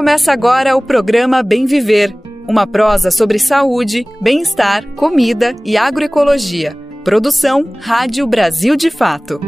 Começa agora o programa Bem Viver, uma prosa sobre saúde, bem-estar, comida e agroecologia. Produção Rádio Brasil de Fato.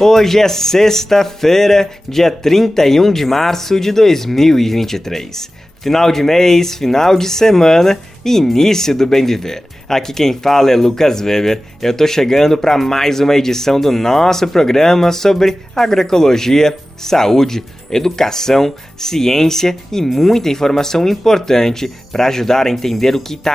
Hoje é sexta-feira, dia 31 de março de 2023. Final de mês, final de semana e início do Bem Viver. Aqui quem fala é Lucas Weber. Eu tô chegando para mais uma edição do nosso programa sobre agroecologia, saúde, educação, ciência e muita informação importante para ajudar a entender o que está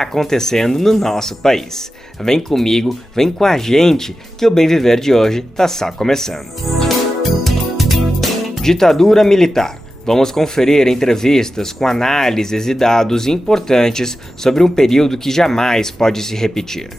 acontecendo no nosso país. Vem comigo, vem com a gente, que o Bem Viver de hoje tá só começando. Ditadura militar. Vamos conferir entrevistas com análises e dados importantes sobre um período que jamais pode se repetir.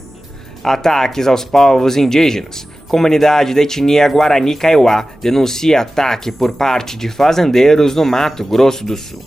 Ataques aos povos indígenas. Comunidade da etnia Guarani Kaiowá denuncia ataque por parte de fazendeiros no Mato Grosso do Sul.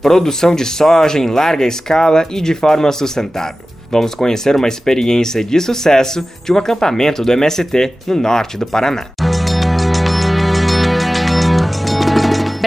Produção de soja em larga escala e de forma sustentável. Vamos conhecer uma experiência de sucesso de um acampamento do MST no norte do Paraná.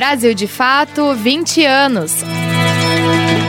Brasil de Fato 20 anos.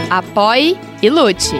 Apoie e lute.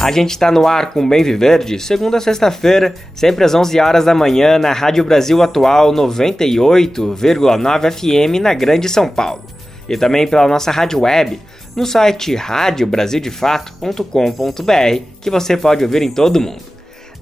A gente está no ar com Bem Viver de segunda a sexta-feira, sempre às 11 horas da manhã na Rádio Brasil Atual 98,9 FM na Grande São Paulo. E também pela nossa rádio web no site radiobrasildefato.com.br, que você pode ouvir em todo mundo.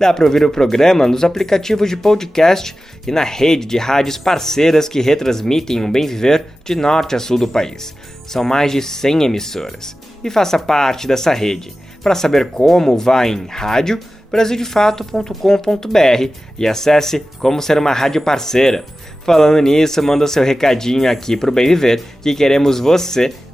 Dá para ouvir o programa nos aplicativos de podcast e na rede de rádios parceiras que retransmitem um bem viver de norte a sul do país. São mais de 100 emissoras. E faça parte dessa rede. Para saber como, vá em rádio brasildefato.com.br e acesse como ser uma rádio parceira. Falando nisso, manda seu recadinho aqui para o Bem Viver, que queremos você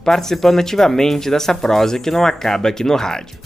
participando ativamente dessa prosa que não acaba aqui no rádio.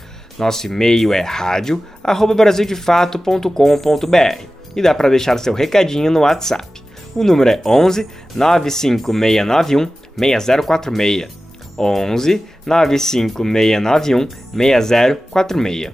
Nosso e-mail é radio@brasildefato.com.br e dá para deixar seu recadinho no WhatsApp. O número é 11 95691 6046. 11 95691 6046.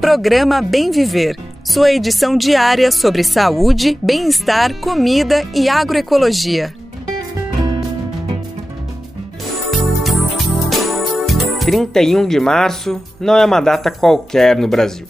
Programa Bem Viver. Sua edição diária sobre saúde, bem-estar, comida e agroecologia. 31 de março não é uma data qualquer no Brasil.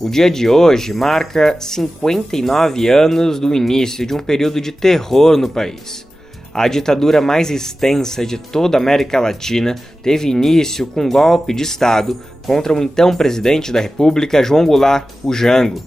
O dia de hoje marca 59 anos do início de um período de terror no país. A ditadura mais extensa de toda a América Latina teve início com um golpe de Estado contra o então presidente da República, João Goulart, o Jango.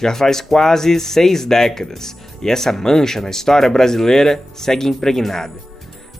Já faz quase seis décadas e essa mancha na história brasileira segue impregnada.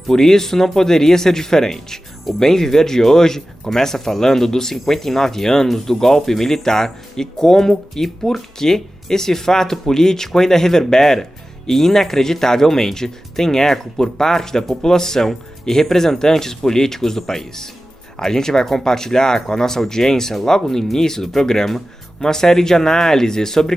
Por isso, não poderia ser diferente. O Bem Viver de hoje começa falando dos 59 anos do golpe militar e como e por que esse fato político ainda reverbera e, inacreditavelmente, tem eco por parte da população e representantes políticos do país. A gente vai compartilhar com a nossa audiência, logo no início do programa, uma série de análises sobre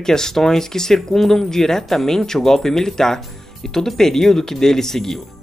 questões que circundam diretamente o golpe militar e todo o período que dele seguiu.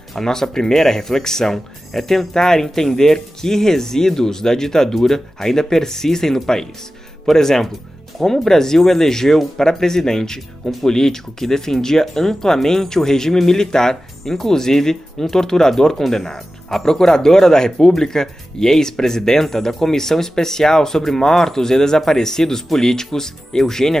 A nossa primeira reflexão é tentar entender que resíduos da ditadura ainda persistem no país. Por exemplo, como o Brasil elegeu para presidente um político que defendia amplamente o regime militar, inclusive um torturador condenado. A Procuradora da República e ex-presidenta da Comissão Especial sobre Mortos e Desaparecidos Políticos, Eugênia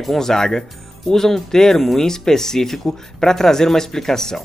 Gonzaga, usa um termo em específico para trazer uma explicação: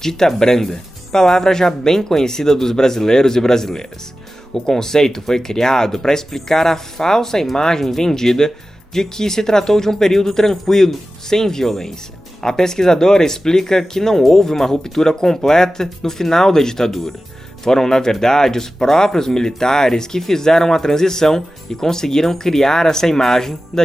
dita branda palavra já bem conhecida dos brasileiros e brasileiras. O conceito foi criado para explicar a falsa imagem vendida de que se tratou de um período tranquilo, sem violência. A pesquisadora explica que não houve uma ruptura completa no final da ditadura. Foram, na verdade, os próprios militares que fizeram a transição e conseguiram criar essa imagem da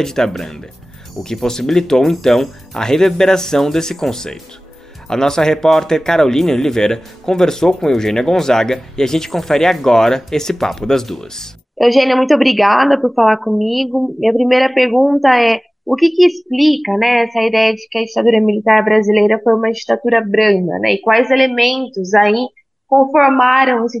dita branda, o que possibilitou então a reverberação desse conceito. A nossa repórter Caroline Oliveira conversou com Eugênia Gonzaga e a gente confere agora esse papo das duas. Eugênia, muito obrigada por falar comigo. Minha primeira pergunta é: o que, que explica né, essa ideia de que a ditadura militar brasileira foi uma ditadura branda? Né, e quais elementos aí conformaram esse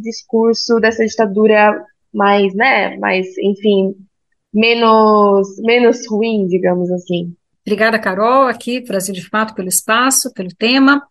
discurso dessa ditadura mais, né, mais, enfim, menos, menos ruim, digamos assim. Obrigada, Carol, aqui, Brasil de Fato, pelo espaço, pelo tema,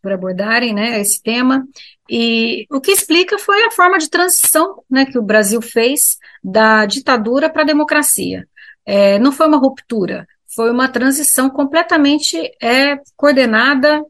por abordarem né, esse tema. E o que explica foi a forma de transição né, que o Brasil fez da ditadura para a democracia. É, não foi uma ruptura, foi uma transição completamente é, coordenada,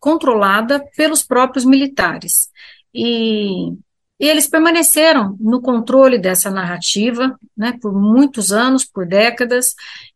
controlada pelos próprios militares. E, e, eles permaneceram no controle dessa narrativa né, por muitos anos, por décadas,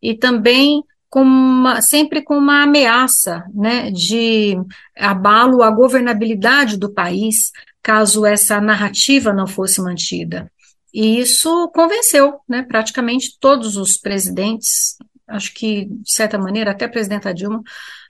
e também com uma, sempre com uma ameaça né, de abalo à governabilidade do país, caso essa narrativa não fosse mantida. E isso convenceu né, praticamente todos os presidentes acho que, de certa maneira, até a presidenta Dilma,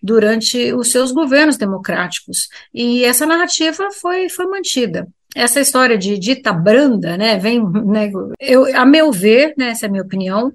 durante os seus governos democráticos. E essa narrativa foi, foi mantida. Essa história de dita branda, né, vem, né, eu, a meu ver, né, essa é a minha opinião,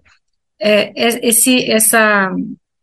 é, é, esse, essa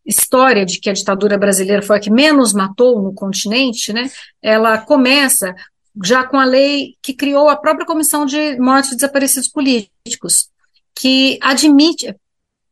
história de que a ditadura brasileira foi a que menos matou no continente, né, ela começa já com a lei que criou a própria Comissão de Mortes de Desaparecidos Políticos, que admite,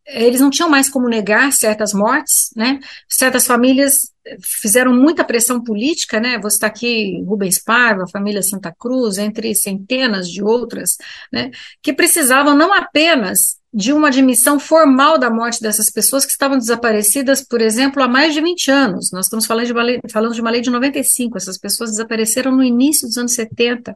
eles não tinham mais como negar certas mortes, né? Certas famílias fizeram muita pressão política, né? Você está aqui, Rubens Paiva, a família Santa Cruz, entre centenas de outras, né? Que precisavam não apenas de uma admissão formal da morte dessas pessoas que estavam desaparecidas, por exemplo, há mais de 20 anos. Nós estamos falando de uma lei, falando de, uma lei de 95, essas pessoas desapareceram no início dos anos 70,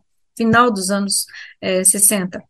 final dos anos é, eh, 60.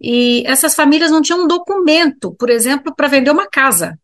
E essas famílias não tinham um documento, por exemplo, para vender uma casa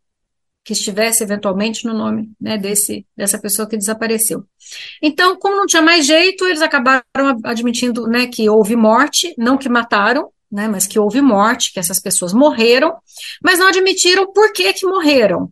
que estivesse eventualmente no nome né, desse, dessa pessoa que desapareceu. Então, como não tinha mais jeito, eles acabaram admitindo né, que houve morte, não que mataram, né, mas que houve morte, que essas pessoas morreram, mas não admitiram por que, que morreram.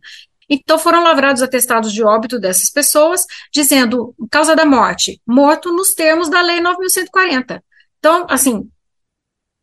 Então foram lavrados atestados de óbito dessas pessoas, dizendo causa da morte, morto nos termos da Lei 9.140. Então, assim,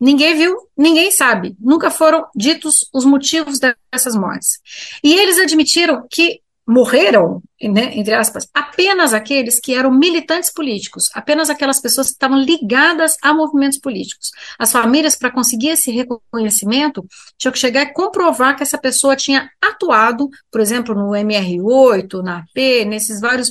Ninguém viu, ninguém sabe. Nunca foram ditos os motivos dessas mortes. E eles admitiram que morreram, né, entre aspas, apenas aqueles que eram militantes políticos, apenas aquelas pessoas que estavam ligadas a movimentos políticos. As famílias, para conseguir esse reconhecimento, tinham que chegar e comprovar que essa pessoa tinha atuado, por exemplo, no MR8, na AP, nesses vários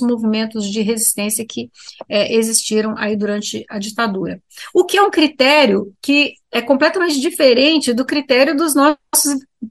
movimentos de resistência que é, existiram aí durante a ditadura. O que é um critério que é completamente diferente do critério dos nossos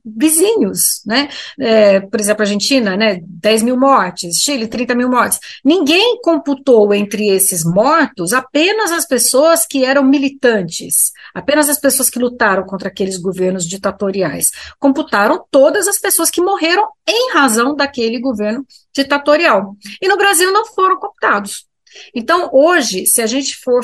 vizinhos, né? É, por exemplo, Argentina, né? 10 mil mortes, Chile, 30 mil mortes. Ninguém computou entre esses mortos apenas as pessoas que eram militantes, apenas as pessoas que lutaram contra aqueles governos ditatoriais. Computaram todas as pessoas que morreram em razão daquele governo ditatorial. E no Brasil não foram computados. Então, hoje, se a gente for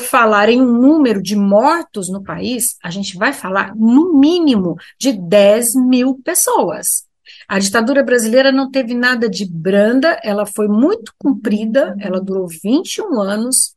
falar em um número de mortos no país, a gente vai falar, no mínimo, de 10 mil pessoas. A ditadura brasileira não teve nada de branda, ela foi muito cumprida, ela durou 21 anos.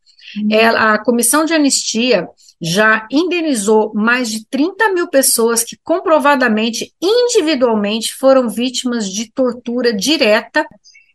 Ela, a comissão de anistia já indenizou mais de 30 mil pessoas que comprovadamente, individualmente, foram vítimas de tortura direta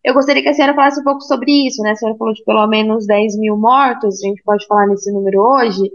eu gostaria que a senhora falasse um pouco sobre isso, né? A senhora falou de pelo menos 10 mil mortos, a gente pode falar nesse número hoje.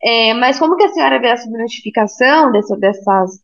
É, mas como que a senhora vê essa notificação dessa, dessas,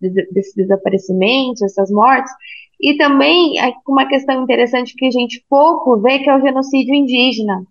desaparecimentos, essas mortes? E também é, uma questão interessante que a gente pouco vê, que é o genocídio indígena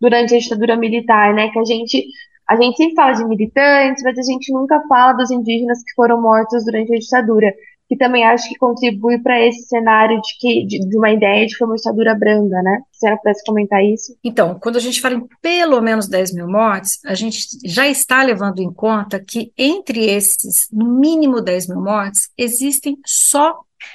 durante a ditadura militar, né? Que a gente, a gente sempre fala de militantes, mas a gente nunca fala dos indígenas que foram mortos durante a ditadura que também acho que contribui para esse cenário de, que, de, de, uma ideia de que foi uma ditadura branda, né? Se ela pudesse comentar isso. Então, quando a gente fala em pelo menos 10 mil mortes, a gente já está levando em conta que entre esses, no mínimo 10 mil mortes, existem só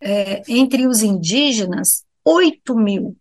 é, entre os indígenas 8 mil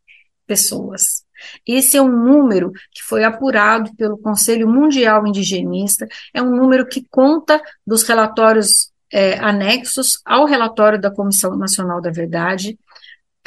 pessoas. Esse é um número que foi apurado pelo Conselho Mundial Indigenista, é um número que conta dos relatórios é, anexos ao relatório da Comissão Nacional da Verdade.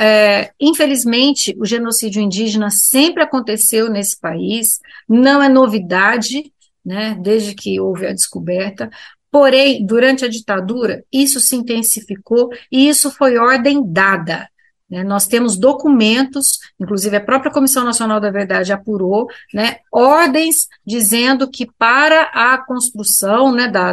É, infelizmente, o genocídio indígena sempre aconteceu nesse país, não é novidade, né, desde que houve a descoberta, porém, durante a ditadura, isso se intensificou e isso foi ordem dada. Né? Nós temos documentos, inclusive a própria Comissão Nacional da Verdade apurou, né, ordens dizendo que para a construção né, da,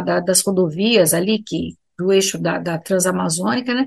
da, das rodovias ali que do eixo da, da Transamazônica, né,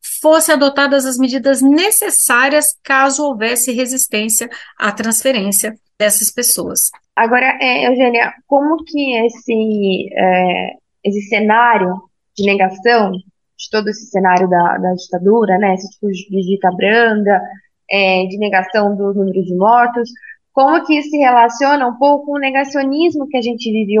fossem adotadas as medidas necessárias caso houvesse resistência à transferência dessas pessoas. Agora, é, Eugênia, como que esse, é, esse cenário de negação, de todo esse cenário da, da ditadura, né, esse tipo de dita branda, é, de negação do número de mortos, como que isso se relaciona um pouco com o negacionismo que a gente vive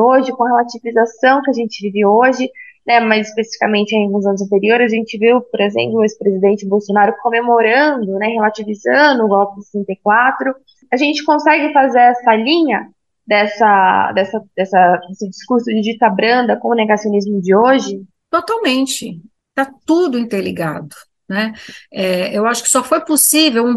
hoje, com a relativização que a gente vive hoje, né, mais especificamente em alguns anos anteriores, a gente viu, por exemplo, o ex-presidente Bolsonaro comemorando, né, relativizando o golpe de 64. A gente consegue fazer essa linha dessa, dessa, dessa, desse discurso de dita branda com o negacionismo de hoje? Totalmente. Está tudo interligado. Né? É, eu acho que só foi possível um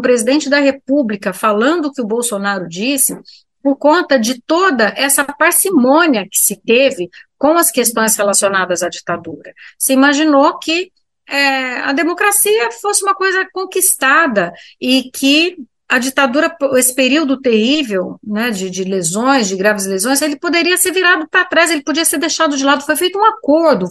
presidente da República falando o que o Bolsonaro disse por conta de toda essa parcimônia que se teve com as questões relacionadas à ditadura. Se imaginou que é, a democracia fosse uma coisa conquistada e que a ditadura, esse período terrível né, de, de, lesões, de graves lesões, ele poderia ser virado para trás, ele podia ser deixado de lado. Foi feito um acordo,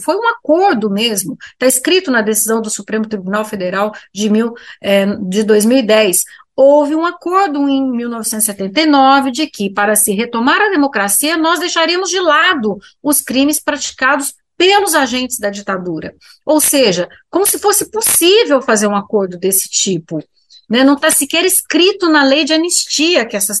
foi um acordo mesmo. Está escrito na decisão do Supremo Tribunal Federal de, mil, é, de 2010. Houve um acordo em 1979 de que, para se retomar a democracia, nós deixaríamos de lado os crimes praticados pelos agentes da ditadura. Ou seja, como se fosse possível fazer um acordo desse tipo. Né? Não está sequer escrito na lei de anistia que essas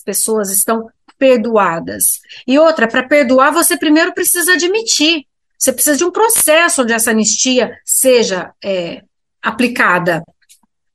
pessoas estão perdoadas. E outra, para perdoar, você primeiro precisa admitir. Você precisa de um processo onde essa anistia seja é, aplicada.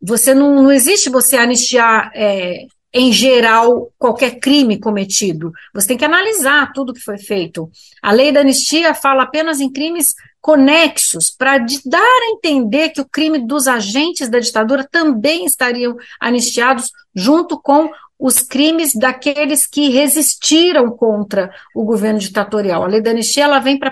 Você não, não existe você anistiar é, em geral qualquer crime cometido. Você tem que analisar tudo que foi feito. A lei da anistia fala apenas em crimes conexos para dar a entender que o crime dos agentes da ditadura também estariam anistiados junto com os crimes daqueles que resistiram contra o governo ditatorial. A lei da anistia ela vem para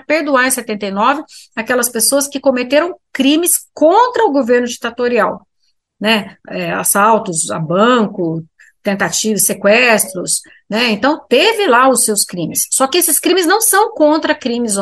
perdoar em 79 aquelas pessoas que cometeram crimes contra o governo ditatorial, né? É, assaltos a banco, tentativas, sequestros, né? Então teve lá os seus crimes. Só que esses crimes não são contra crimes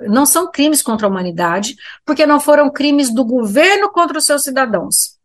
não são crimes contra a humanidade, porque não foram crimes do governo contra os seus cidadãos.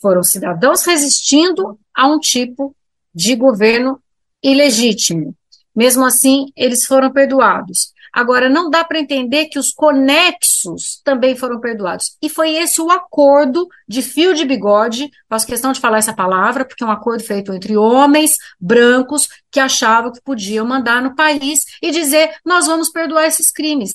Foram cidadãos resistindo a um tipo de governo ilegítimo. Mesmo assim, eles foram perdoados. Agora, não dá para entender que os conexos também foram perdoados. E foi esse o acordo de fio de bigode, faço questão de falar essa palavra, porque é um acordo feito entre homens brancos que achavam que podiam mandar no país e dizer: nós vamos perdoar esses crimes.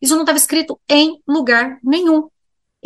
Isso não estava escrito em lugar nenhum.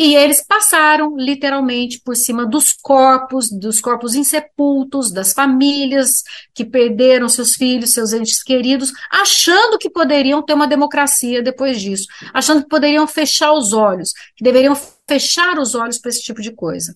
E eles passaram literalmente por cima dos corpos, dos corpos insepultos, das famílias que perderam seus filhos, seus entes queridos, achando que poderiam ter uma democracia depois disso, achando que poderiam fechar os olhos, que deveriam fechar os olhos para esse tipo de coisa.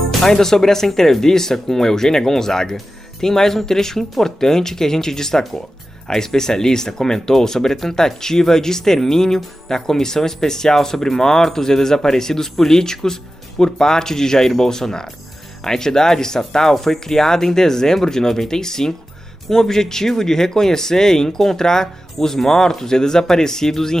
Ainda sobre essa entrevista com Eugênia Gonzaga, tem mais um trecho importante que a gente destacou. A especialista comentou sobre a tentativa de extermínio da Comissão Especial sobre Mortos e Desaparecidos Políticos por parte de Jair Bolsonaro. A entidade estatal foi criada em dezembro de 95 com o objetivo de reconhecer e encontrar os mortos e desaparecidos em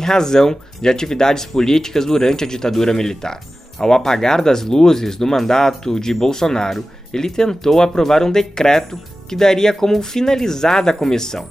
razão de atividades políticas durante a ditadura militar. Ao apagar das luzes do mandato de Bolsonaro, ele tentou aprovar um decreto que daria como finalizada a comissão,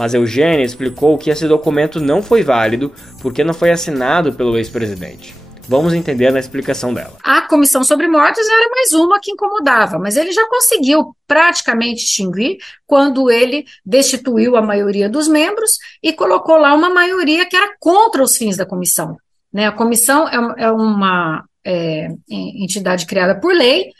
mas Eugênia explicou que esse documento não foi válido porque não foi assinado pelo ex-presidente. Vamos entender na explicação dela. A comissão sobre mortos era mais uma que incomodava, mas ele já conseguiu praticamente extinguir quando ele destituiu a maioria dos membros e colocou lá uma maioria que era contra os fins da comissão. Né? A comissão é, é uma é, entidade criada por lei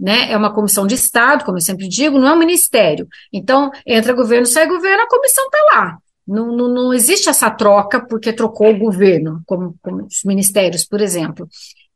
né? É uma comissão de Estado, como eu sempre digo, não é um ministério. Então, entra governo, sai governo, a comissão está lá. Não, não, não, existe essa troca porque trocou o governo, como, como os ministérios, por exemplo.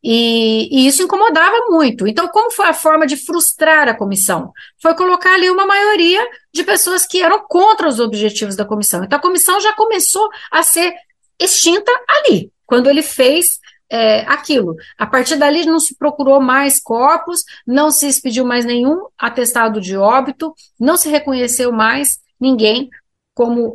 E, e, isso incomodava muito. Então, como foi a forma de frustrar a comissão? Foi colocar ali uma maioria de pessoas que eram contra os objetivos da comissão. Então, a comissão já começou a ser extinta ali, quando ele fez é, aquilo. A partir dali não se procurou mais corpos, não se expediu mais nenhum atestado de óbito, não se reconheceu mais ninguém como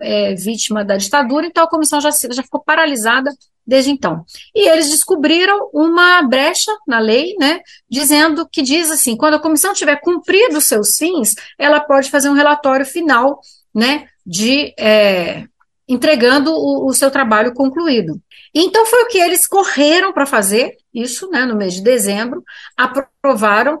é, vítima da ditadura, então a comissão já, já ficou paralisada desde então. E eles descobriram uma brecha na lei, né, dizendo que diz assim, quando a comissão tiver cumprido seus fins, ela pode fazer um relatório final, né, de é, entregando o, o seu trabalho concluído. Então foi o que eles correram para fazer, isso né, no mês de dezembro, aprovaram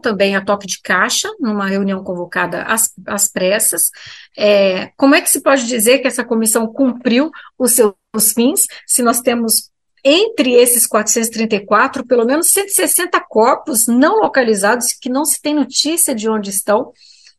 também a toque de caixa, numa reunião convocada às, às pressas. É, como é que se pode dizer que essa comissão cumpriu os seus fins, se nós temos entre esses 434, pelo menos 160 corpos não localizados que não se tem notícia de onde estão,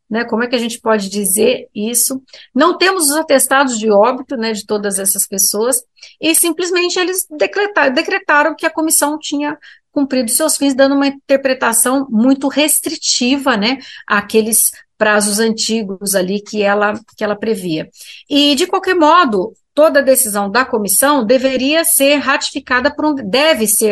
né? Como é que a gente pode dizer isso? Não temos os atestados de óbito, né, de todas essas pessoas, e simplesmente eles decretaram, decretaram que a comissão tinha cumprido seus fins, dando uma interpretação muito restritiva, né, àqueles prazos antigos ali que ela, que ela previa. E, de qualquer modo, toda decisão da comissão deveria ser ratificada por um, deve ser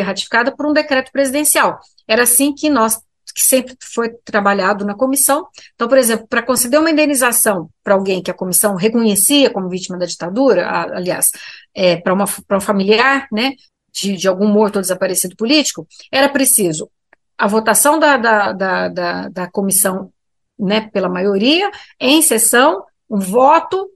ratificada por um decreto presidencial. Era assim que nós que sempre foi trabalhado na comissão. Então, por exemplo, para conceder uma indenização para alguém que a comissão reconhecia como vítima da ditadura, aliás, é, para um familiar, né, de, de, algum morto ou desaparecido político, era preciso a votação da, da, da, da, da comissão né, pela maioria, em sessão, um voto,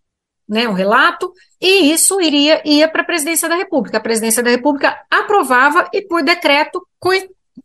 né, um relato, e isso iria ia para a presidência da República. A presidência da República aprovava e, por decreto,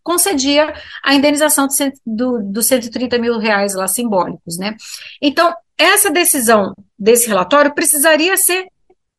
concedia a indenização dos do, do 130 mil reais lá simbólicos, né? Então, essa decisão desse relatório precisaria ser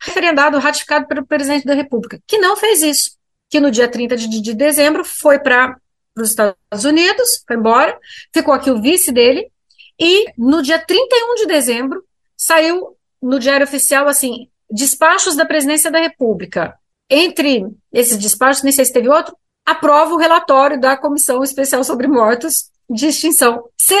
referendado, ratificado pelo presidente da República, que não fez isso, que no dia 30 de, de dezembro foi para os Estados Unidos, foi embora, ficou aqui o vice dele, e no dia 31 de dezembro saiu no Diário Oficial assim: despachos da presidência da República. Entre esses despachos, nem sei se teve outro, aprova o relatório da Comissão Especial sobre Mortos de Extinção, sem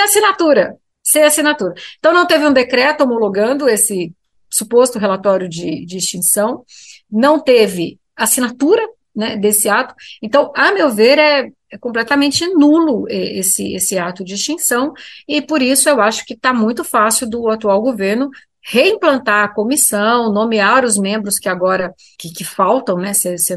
assinatura. Sem assinatura. Então, não teve um decreto homologando esse suposto relatório de, de extinção, não teve assinatura né, desse ato. Então, a meu ver, é, é completamente nulo esse, esse ato de extinção, e por isso eu acho que está muito fácil do atual governo reimplantar a comissão, nomear os membros que agora que, que faltam né, ser, ser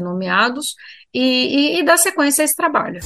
nomeados, e, e, e dar sequência a esse trabalho.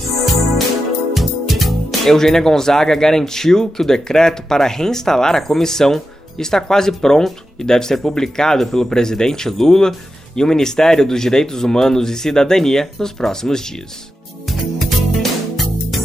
Eugênia Gonzaga garantiu que o decreto para reinstalar a comissão está quase pronto e deve ser publicado pelo presidente Lula e o Ministério dos Direitos Humanos e Cidadania nos próximos dias.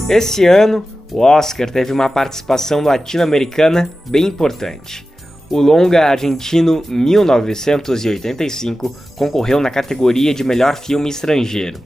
Esse ano, o Oscar teve uma participação latino-americana bem importante. O longa argentino 1985 concorreu na categoria de melhor filme estrangeiro.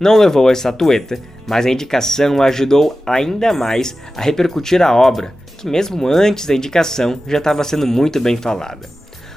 Não levou a estatueta, mas a indicação ajudou ainda mais a repercutir a obra, que mesmo antes da indicação já estava sendo muito bem falada.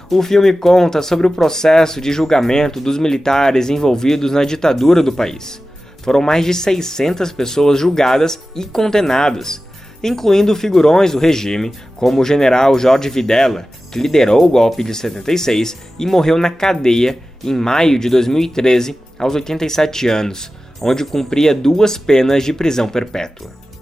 O filme conta sobre o processo de julgamento dos militares envolvidos na ditadura do país. Foram mais de 600 pessoas julgadas e condenadas, incluindo figurões do regime, como o general Jorge Videla, que liderou o golpe de 76 e morreu na cadeia em maio de 2013, aos 87 anos, onde cumpria duas penas de prisão perpétua.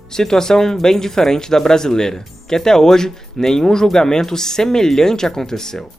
Situação bem diferente da brasileira, que até hoje nenhum julgamento semelhante aconteceu.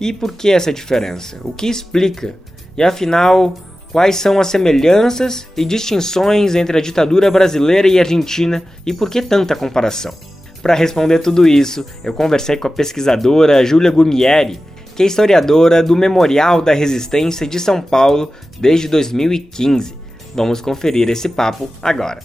E por que essa diferença? O que explica? E afinal, quais são as semelhanças e distinções entre a ditadura brasileira e argentina e por que tanta comparação? Para responder tudo isso, eu conversei com a pesquisadora Júlia Gumieri, que é historiadora do Memorial da Resistência de São Paulo desde 2015. Vamos conferir esse papo agora.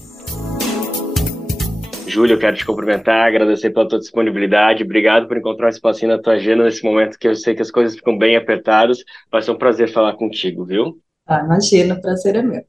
Júlia, eu quero te cumprimentar, agradecer pela tua disponibilidade, obrigado por encontrar um espacinho na tua agenda nesse momento que eu sei que as coisas ficam bem apertadas. Vai ser um prazer falar contigo, viu? Ah, imagina, o prazer é meu.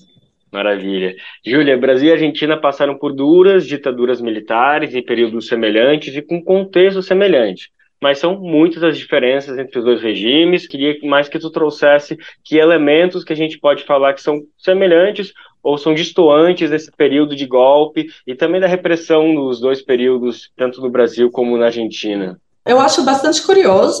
Maravilha. Júlia, Brasil e Argentina passaram por duras ditaduras militares em períodos semelhantes e com contexto semelhante. Mas são muitas as diferenças entre os dois regimes. Queria mais que tu trouxesse que elementos que a gente pode falar que são semelhantes ou são distoantes desse período de golpe e também da repressão nos dois períodos, tanto no Brasil como na Argentina. Eu acho bastante curioso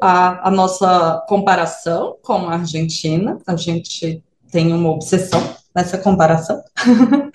a, a nossa comparação com a Argentina. A gente tem uma obsessão nessa comparação.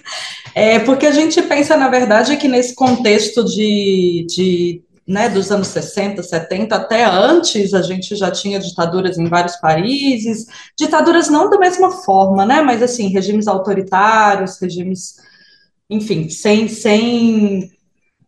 é porque a gente pensa, na verdade, que nesse contexto de, de né, dos anos 60, 70, até antes a gente já tinha ditaduras em vários países, ditaduras não da mesma forma, né, mas assim, regimes autoritários, regimes, enfim, sem, sem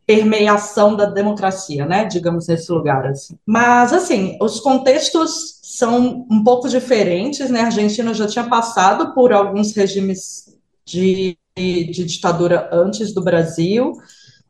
permeação da democracia, né, digamos nesse lugar, assim. Mas, assim, os contextos são um pouco diferentes, né, a Argentina já tinha passado por alguns regimes de, de ditadura antes do Brasil,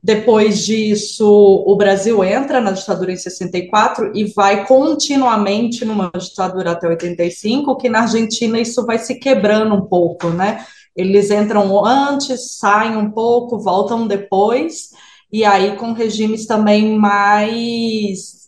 depois disso, o Brasil entra na ditadura em 64 e vai continuamente numa ditadura até 85, que na Argentina isso vai se quebrando um pouco, né? Eles entram antes, saem um pouco, voltam depois, e aí com regimes também mais.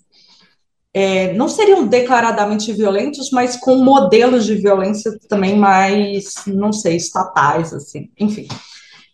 É, não seriam declaradamente violentos, mas com modelos de violência também mais, não sei, estatais, assim, enfim.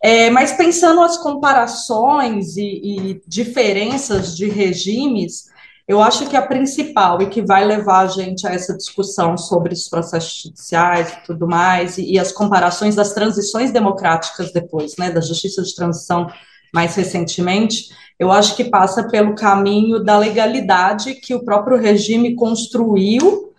É, mas pensando as comparações e, e, diferenças de regimes, eu acho que a principal e que vai levar a gente a essa discussão sobre os processos judiciais e tudo mais, e, e as comparações das transições democráticas depois, né, da justiça de transição mais recentemente, eu acho que passa pelo caminho da legalidade que o próprio regime construiu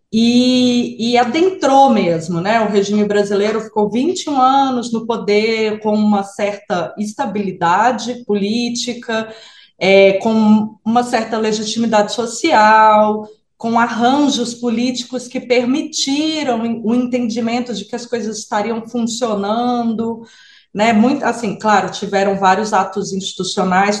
e, e, adentrou mesmo, né? O regime brasileiro ficou 21 anos no poder com uma certa estabilidade política, é, com uma certa legitimidade social, com arranjos políticos que permitiram o entendimento de que as coisas estariam funcionando, né? Muito, assim, claro, tiveram vários atos institucionais,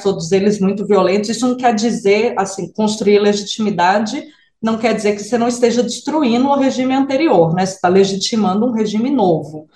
todos eles muito violentos. Isso não quer dizer, assim, construir legitimidade não quer dizer que você não esteja destruindo o regime anterior, né? Você está legitimando um regime novo.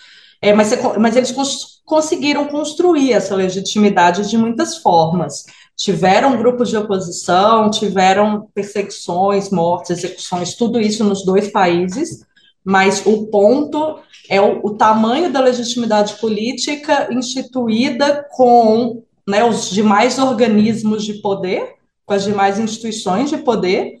É, mas, você, mas eles cons conseguiram construir essa legitimidade de muitas formas. Tiveram grupos de oposição, tiveram perseguições, mortes, execuções, tudo isso nos dois países, mas o ponto é o, o tamanho da legitimidade política instituída com né, os demais organismos de poder, com as demais instituições de poder,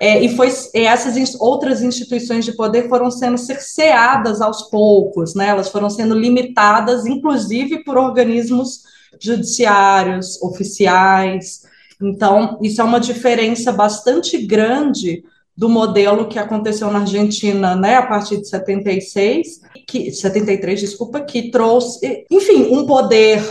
é, e, foi, e essas outras instituições de poder foram sendo cerceadas aos poucos, né? elas foram sendo limitadas, inclusive por organismos judiciários, oficiais. Então, isso é uma diferença bastante grande do modelo que aconteceu na Argentina, né, a partir de 76, que 73, desculpa, que trouxe, enfim, um poder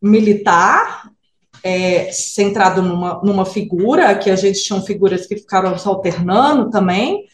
militar é, centrado numa, numa figura, que a gente tinha figuras que ficaram se alternando também,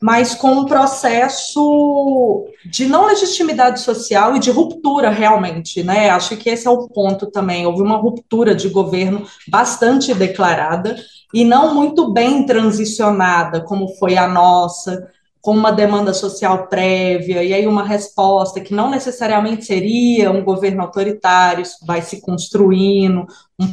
mas com um processo de não legitimidade social e de ruptura realmente, né? Acho que esse é o ponto também. Houve uma ruptura de governo bastante declarada e não muito bem transicionada, como foi a nossa, com uma demanda social prévia, e aí uma resposta que não necessariamente seria um governo autoritário, vai se construindo, um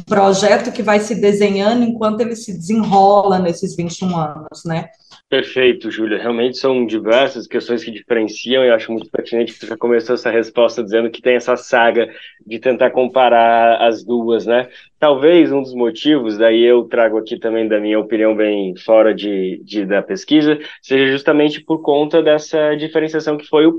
projeto que vai se desenhando enquanto ele se desenrola nesses 21 anos, né? Perfeito, Júlia. Realmente são diversas questões que diferenciam e acho muito pertinente que você já começou essa resposta dizendo que tem essa saga de tentar comparar as duas, né? Talvez um dos motivos, daí eu trago aqui também da minha opinião bem fora de, de da pesquisa, seja justamente por conta dessa diferenciação que foi o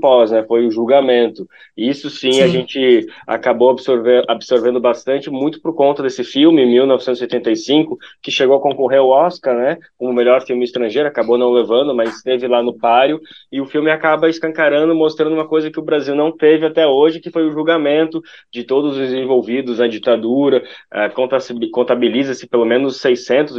pós, né? Foi o julgamento. Isso sim, sim. a gente acabou absorver, absorvendo bastante, muito por conta desse filme, 1985, que chegou a concorrer ao Oscar, né? Como melhor filme estrangeiro, acabou não levando, mas esteve lá no páreo. E o filme acaba escancarando, mostrando uma coisa que o Brasil não teve até hoje, que foi o julgamento de todos os envolvidos na ditadura contabiliza-se pelo menos 600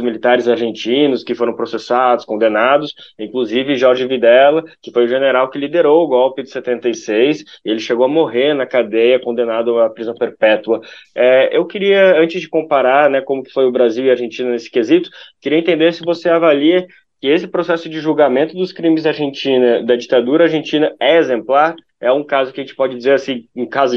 militares argentinos que foram processados, condenados, inclusive Jorge Videla, que foi o general que liderou o golpe de 76, ele chegou a morrer na cadeia, condenado à prisão perpétua. É, eu queria, antes de comparar né, como que foi o Brasil e a Argentina nesse quesito, queria entender se você avalia que esse processo de julgamento dos crimes da Argentina, da ditadura argentina, é exemplar é um caso que a gente pode dizer assim, um caso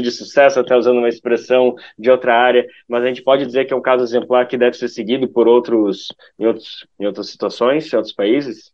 de sucesso, até usando uma expressão de outra área, mas a gente pode dizer que é um caso exemplar que deve ser seguido por outros, em, outros, em outras situações, em outros países?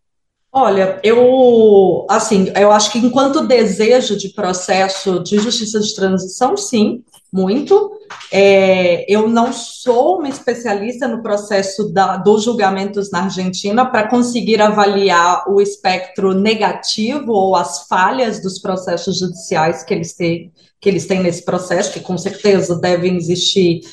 Olha, eu, assim, eu acho que enquanto desejo de processo de justiça de transição, sim, muito. É, eu não sou uma especialista no processo da, dos julgamentos na Argentina para conseguir avaliar o espectro negativo ou as falhas dos processos judiciais que eles têm, que eles têm nesse processo, que com certeza devem existir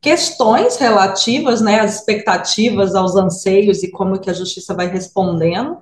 questões relativas, né, às expectativas, aos anseios e como que a justiça vai respondendo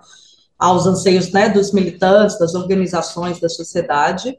aos anseios, né, dos militantes, das organizações da sociedade.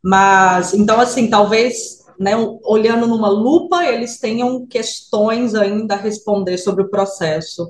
Mas, então, assim, talvez, né, olhando numa lupa, eles tenham questões ainda a responder sobre o processo.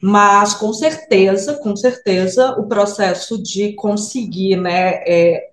Mas, com certeza, com certeza, o processo de conseguir, né, é,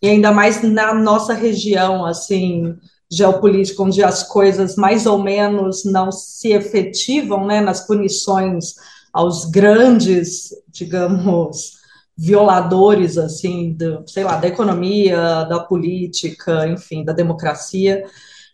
e ainda mais na nossa região, assim, geopolítica, onde as coisas mais ou menos não se efetivam, né, nas punições aos grandes, digamos, violadores, assim, do, sei lá, da economia, da política, enfim, da democracia.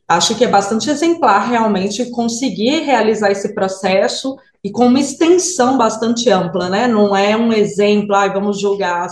Acho que é bastante exemplar realmente conseguir realizar esse processo e com uma extensão bastante ampla, né? Não é um exemplo, ah, vamos julgar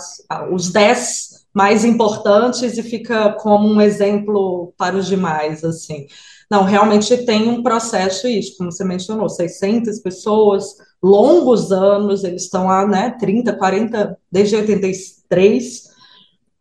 os dez mais importantes e fica como um exemplo para os demais, assim. Não, realmente tem um processo isso, como você mencionou, 600 pessoas, longos anos, eles estão há, né, 30, 40, desde 83,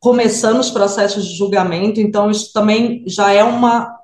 começando os processos de julgamento, então isso também já é uma,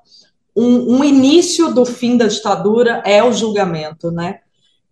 um, um início do fim da ditadura, é o julgamento, né,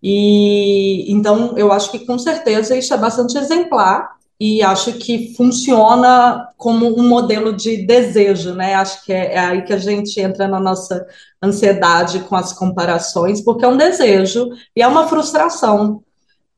e então eu acho que com certeza isso é bastante exemplar, e acho que funciona como um modelo de desejo, né? Acho que é, é, aí que a gente entra na nossa ansiedade com as comparações, porque é um desejo e é uma frustração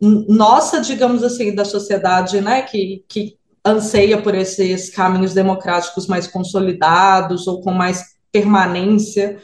nossa, digamos assim, da sociedade, né? Que, que anseia por esses caminhos democráticos mais consolidados ou com mais permanência,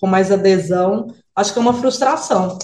com mais adesão. Acho que é uma frustração,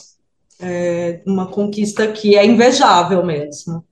é uma conquista que é invejável mesmo.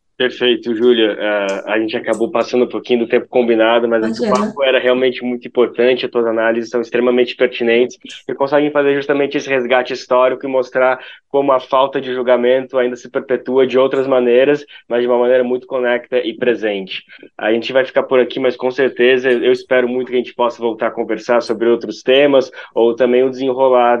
Perfeito, Júlia. Uh, a gente acabou passando um pouquinho do tempo combinado, mas o papo era realmente muito importante. As tuas análises são extremamente pertinentes e conseguem fazer justamente esse resgate histórico e mostrar como a falta de julgamento ainda se perpetua de outras maneiras, mas de uma maneira muito conecta e presente. A gente vai ficar por aqui, mas com certeza eu espero muito que a gente possa voltar a conversar sobre outros temas ou também o desenrolar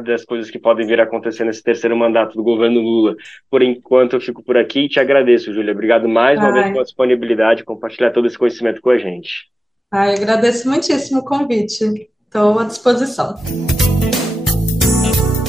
das coisas que podem vir a acontecer nesse terceiro mandato do governo Lula. Por enquanto, eu fico por aqui e te agradeço, Júlia. Obrigado mais uma Ai. vez pela disponibilidade, compartilhar todo esse conhecimento com a gente. Ai, agradeço muitíssimo o convite. Estou à disposição.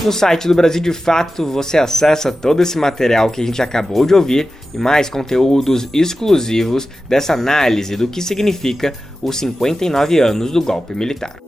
No site do Brasil de Fato você acessa todo esse material que a gente acabou de ouvir e mais conteúdos exclusivos dessa análise do que significa os 59 anos do golpe militar.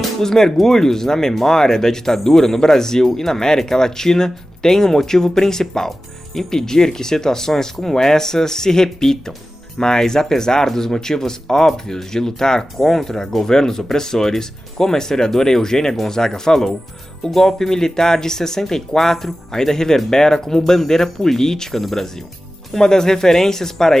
Os mergulhos na memória da ditadura no Brasil e na América Latina têm um motivo principal: impedir que situações como essas se repitam. Mas apesar dos motivos óbvios de lutar contra governos opressores, como a historiadora Eugênia Gonzaga falou, o golpe militar de 64 ainda reverbera como bandeira política no Brasil. Uma das referências para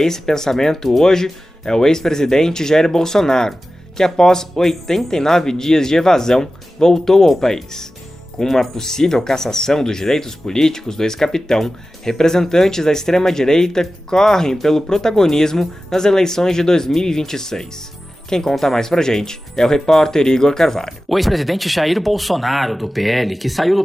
esse pensamento hoje é o ex-presidente Jair Bolsonaro, que após 89 dias de evasão voltou ao país. Com uma possível cassação dos direitos políticos do ex-capitão, representantes da extrema-direita correm pelo protagonismo nas eleições de 2026. Quem conta mais pra gente é o repórter Igor Carvalho. O ex-presidente Jair Bolsonaro, do PL, que saiu do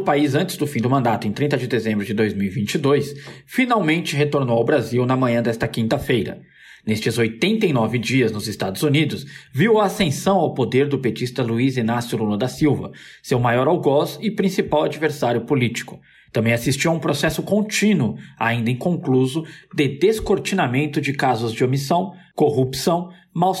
país antes do fim do mandato em 30 de dezembro de 2022, finalmente retornou ao Brasil na manhã desta quinta-feira. Nestes 89 dias nos Estados Unidos, viu a ascensão ao poder do petista Luiz Inácio Lula da Silva, seu maior algoz e principal adversário político. Também assistiu a um processo contínuo, ainda inconcluso, de descortinamento de casos de omissão, corrupção, maus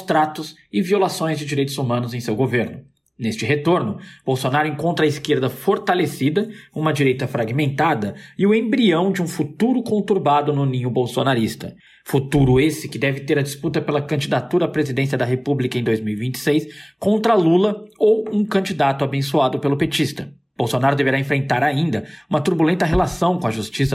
tratos e violações de direitos humanos em seu governo. Neste retorno, Bolsonaro encontra a esquerda fortalecida, uma direita fragmentada e o embrião de um futuro conturbado no ninho bolsonarista. Futuro esse que deve ter a disputa pela candidatura à presidência da República em 2026 contra Lula ou um candidato abençoado pelo petista. Bolsonaro deverá enfrentar ainda uma turbulenta relação com a justiça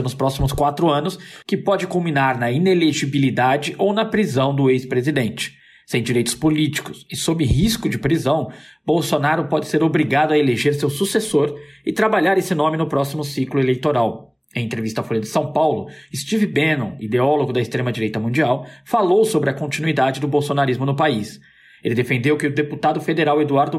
nos próximos quatro anos, que pode culminar na inelegibilidade ou na prisão do ex-presidente. Sem direitos políticos e sob risco de prisão, Bolsonaro pode ser obrigado a eleger seu sucessor e trabalhar esse nome no próximo ciclo eleitoral. Em entrevista à Folha de São Paulo, Steve Bannon, ideólogo da extrema-direita mundial, falou sobre a continuidade do bolsonarismo no país. Ele defendeu que o deputado federal Eduardo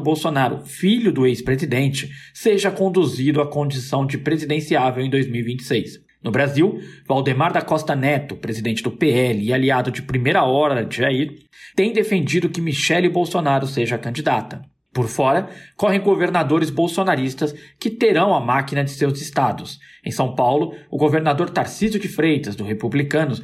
Bolsonaro, filho do ex-presidente, seja conduzido à condição de presidenciável em 2026. No Brasil, Valdemar da Costa Neto, presidente do PL e aliado de primeira hora de Jair, tem defendido que Michele Bolsonaro seja candidata. Por fora, correm governadores bolsonaristas que terão a máquina de seus estados. Em São Paulo, o governador Tarcísio de Freitas, do Republicanos,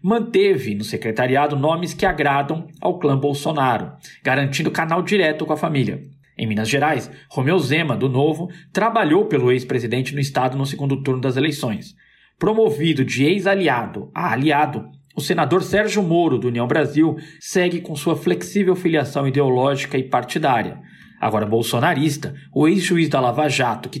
manteve no secretariado nomes que agradam ao clã Bolsonaro, garantindo canal direto com a família. Em Minas Gerais, Romeu Zema, do Novo, trabalhou pelo ex-presidente no estado no segundo turno das eleições. Promovido de ex-aliado a aliado, o senador Sérgio Moro, do União Brasil, segue com sua flexível filiação ideológica e partidária. Agora bolsonarista, o ex-juiz da Lava Jato, que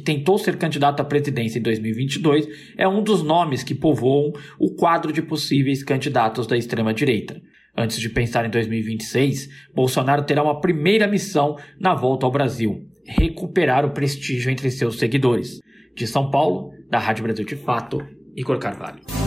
tentou ser candidato à presidência em 2022, é um dos nomes que povoam o quadro de possíveis candidatos da extrema-direita. Antes de pensar em 2026, Bolsonaro terá uma primeira missão na volta ao Brasil: recuperar o prestígio entre seus seguidores. De São Paulo, da Rádio Brasil de Fato, Igor Carvalho.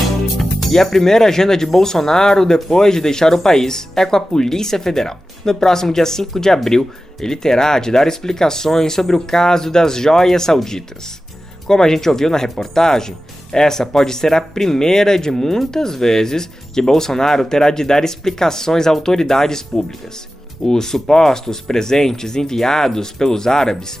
E a primeira agenda de Bolsonaro depois de deixar o país é com a Polícia Federal. No próximo dia 5 de abril, ele terá de dar explicações sobre o caso das joias sauditas. Como a gente ouviu na reportagem, essa pode ser a primeira de muitas vezes que Bolsonaro terá de dar explicações a autoridades públicas. Os supostos presentes enviados pelos árabes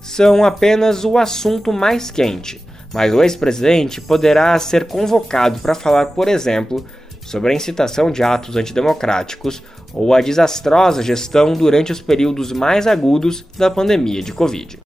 são apenas o assunto mais quente mas o ex-presidente poderá ser convocado para falar, por exemplo, sobre a incitação de atos antidemocráticos ou a desastrosa gestão durante os períodos mais agudos da pandemia de Covid.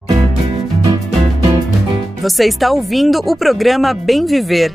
Você está ouvindo o programa Bem Viver,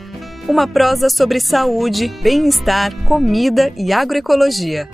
uma prosa sobre saúde, bem-estar, comida e agroecologia.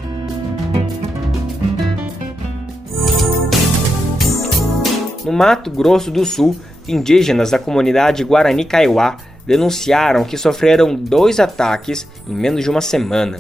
No Mato Grosso do Sul, indígenas da comunidade Guarani Kaiowá denunciaram que sofreram dois ataques em menos de uma semana.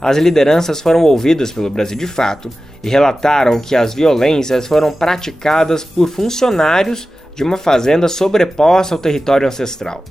As lideranças foram ouvidas pelo Brasil de Fato e relataram que as violências foram praticadas por funcionários de uma fazenda sobreposta ao território ancestral.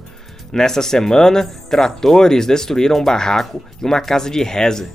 Nessa semana, tratores destruíram um barraco e uma casa de reza.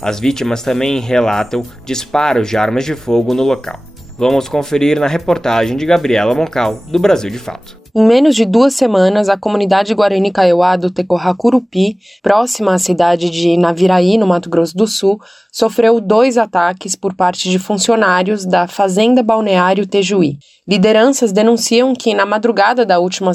As vítimas também relatam disparos de armas de fogo no local. Vamos conferir na reportagem de Gabriela Moncal, do Brasil de Fato. Em menos de duas semanas, a comunidade Guarani Kaiowá do Tecorá Curupi, próxima à cidade de Naviraí, no Mato Grosso do Sul, sofreu dois ataques por parte de funcionários da Fazenda Balneário Tejuí. Lideranças denunciam que, na madrugada da última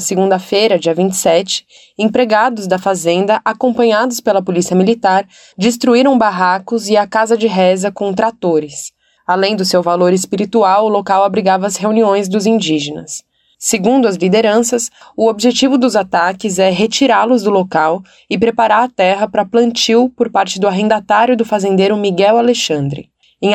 segunda-feira, dia 27, empregados da fazenda, acompanhados pela Polícia Militar, destruíram barracos e a casa de reza com tratores. Além do seu valor espiritual, o local abrigava as reuniões dos indígenas. Segundo as lideranças, o objetivo dos ataques é retirá-los do local e preparar a terra para plantio por parte do arrendatário do fazendeiro Miguel Alexandre. Em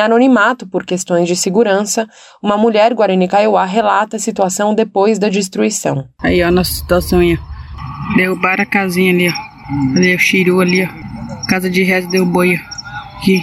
anonimato por questões de segurança, uma mulher Guarani Kaiowá relata a situação depois da destruição. Aí, ó, a nossa situação aí, ó. Derrubaram a casinha ali, ó. Ali, o Chiru ali, ó. Casa de reza derrubou aí, ó. Que,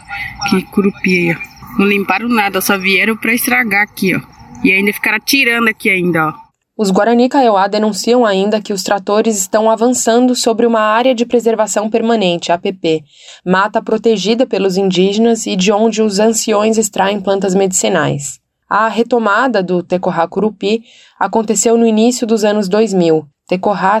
que curupi aí, ó. Não limparam nada, só vieram para estragar aqui, ó. E ainda ficaram tirando aqui ainda, ó. Os Guarani Kaiowá denunciam ainda que os tratores estão avançando sobre uma área de preservação permanente, APP, mata protegida pelos indígenas e de onde os anciões extraem plantas medicinais. A retomada do Tecorá Curupi aconteceu no início dos anos 2000. Tecorá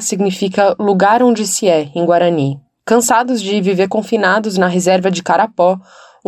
significa lugar onde se é, em Guarani. Cansados de viver confinados na reserva de Carapó,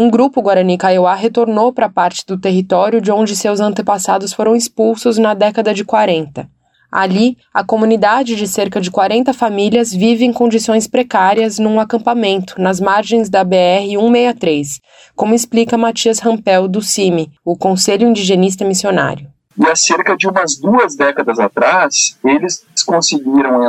um grupo Guarani Kaiowá retornou para parte do território de onde seus antepassados foram expulsos na década de 40. Ali, a comunidade de cerca de 40 famílias vive em condições precárias num acampamento nas margens da BR-163, como explica Matias Rampel, do CIMI, o Conselho Indigenista Missionário. E há cerca de umas duas décadas atrás, eles conseguiram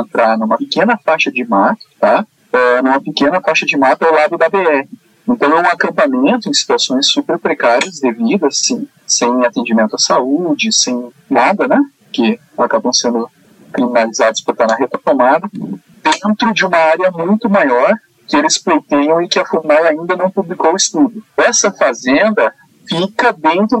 entrar numa pequena faixa de mato, tá? É, numa pequena faixa de mato ao lado da BR. Então é um acampamento em situações super precárias devido assim, sem atendimento à saúde, sem nada, né? Que acabam sendo criminalizados por estar na retomada, dentro de uma área muito maior que eles pleiteiam e que a FUNAI ainda não publicou o estudo. Essa fazenda fica dentro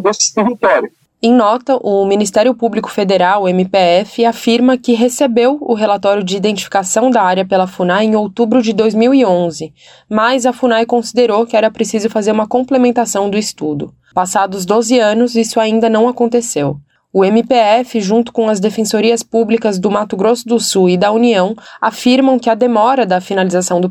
desse território. Em nota, o Ministério Público Federal, MPF, afirma que recebeu o relatório de identificação da área pela FUNAI em outubro de 2011, mas a FUNAI considerou que era preciso fazer uma complementação do estudo. Passados 12 anos, isso ainda não aconteceu. O MPF, junto com as defensorias públicas do Mato Grosso do Sul e da União, afirmam que a demora da finalização do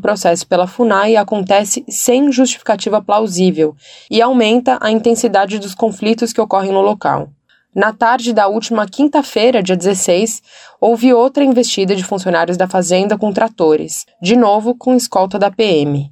processo pela FUNAI acontece sem justificativa plausível e aumenta a intensidade dos conflitos que ocorrem no local. Na tarde da última quinta-feira, dia 16, houve outra investida de funcionários da fazenda com tratores, de novo com escolta da PM.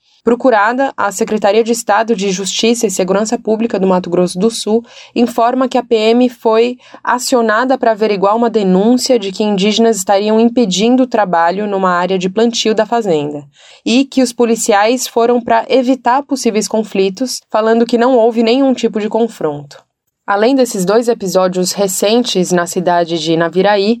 Procurada, a Secretaria de Estado de Justiça e Segurança Pública do Mato Grosso do Sul informa que a PM foi acionada para averiguar uma denúncia de que indígenas estariam impedindo o trabalho numa área de plantio da fazenda e que os policiais foram para evitar possíveis conflitos, falando que não houve nenhum tipo de confronto. Além desses dois episódios recentes na cidade de Naviraí,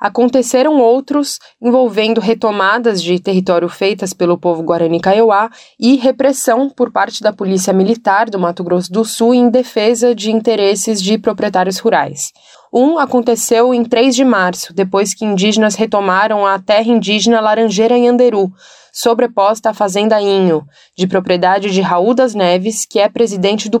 aconteceram outros envolvendo retomadas de território feitas pelo povo Guarani Kaiowá e repressão por parte da Polícia Militar do Mato Grosso do Sul em defesa de interesses de proprietários rurais. Um aconteceu em 3 de março, depois que indígenas retomaram a terra indígena Laranjeira em Anderu, sobreposta à Fazenda Inho, de propriedade de Raul das Neves, que é presidente do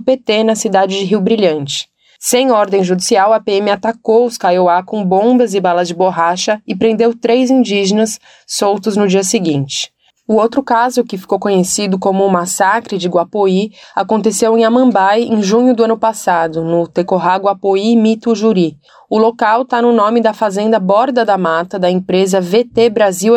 PT na cidade de Rio Brilhante. Sem ordem judicial, a PM atacou os Kaiowá com bombas e balas de borracha e prendeu três indígenas soltos no dia seguinte. O outro caso, que ficou conhecido como o Massacre de Guapoí, aconteceu em Amambai em junho do ano passado, no Tecorá Guapoí Mito Juri. O local está no nome da fazenda Borda da Mata da empresa VT Brasil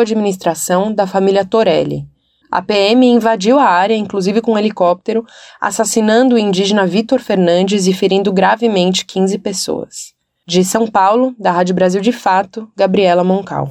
Administração da família Torelli. A PM invadiu a área, inclusive com um helicóptero, assassinando o indígena Vitor Fernandes e ferindo gravemente 15 pessoas. De São Paulo, da Rádio Brasil de Fato, Gabriela Moncal.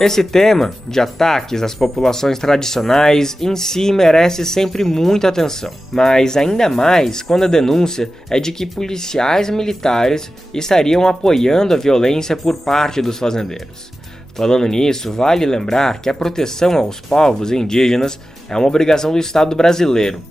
Esse tema de ataques às populações tradicionais em si merece sempre muita atenção, mas ainda mais quando a denúncia é de que policiais militares estariam apoiando a violência por parte dos fazendeiros. Falando nisso, vale lembrar que a proteção aos povos indígenas é uma obrigação do Estado brasileiro,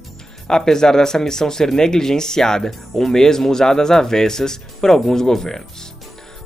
apesar dessa missão ser negligenciada ou mesmo usada às avessas por alguns governos.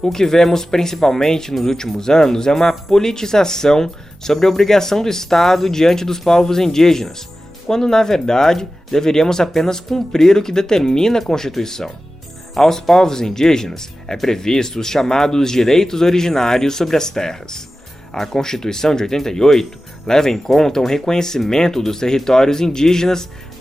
O que vemos principalmente nos últimos anos é uma politização sobre a obrigação do Estado diante dos povos indígenas, quando na verdade deveríamos apenas cumprir o que determina a Constituição. Aos povos indígenas é previsto os chamados direitos originários sobre as terras. A Constituição de 88 leva em conta um reconhecimento dos territórios indígenas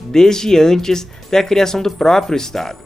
desde antes da criação do próprio Estado.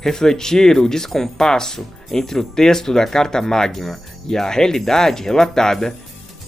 Refletir o descompasso entre o texto da Carta Magna e a realidade relatada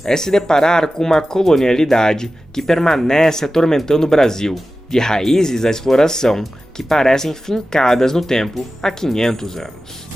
é se deparar com uma colonialidade que permanece atormentando o Brasil de raízes da exploração que parecem fincadas no tempo há 500 anos.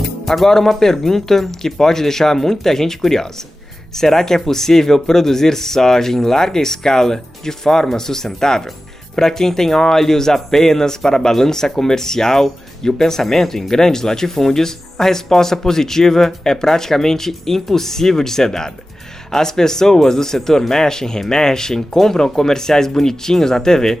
Agora, uma pergunta que pode deixar muita gente curiosa: será que é possível produzir soja em larga escala de forma sustentável? Para quem tem olhos apenas para a balança comercial e o pensamento em grandes latifúndios, a resposta positiva é praticamente impossível de ser dada. As pessoas do setor mexem, remexem, compram comerciais bonitinhos na TV,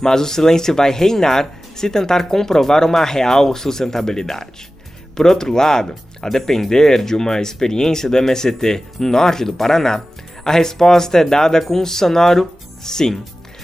mas o silêncio vai reinar se tentar comprovar uma real sustentabilidade. Por outro lado, a depender de uma experiência do MST no norte do Paraná, a resposta é dada com um sonoro sim.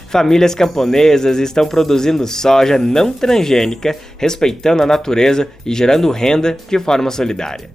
Famílias camponesas estão produzindo soja não transgênica, respeitando a natureza e gerando renda de forma solidária.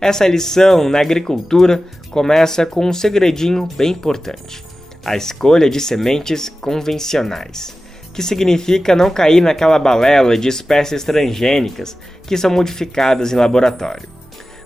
Essa lição na agricultura começa com um segredinho bem importante: a escolha de sementes convencionais, que significa não cair naquela balela de espécies transgênicas que são modificadas em laboratório.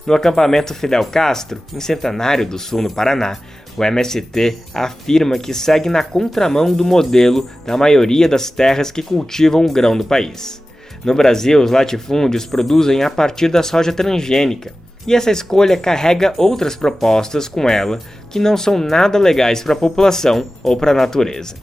No acampamento Fidel Castro, em Centenário do Sul, no Paraná, o MST afirma que segue na contramão do modelo da maioria das terras que cultivam o grão do país. No Brasil, os latifúndios produzem a partir da soja transgênica, e essa escolha carrega outras propostas com ela que não são nada legais para a população ou para a natureza.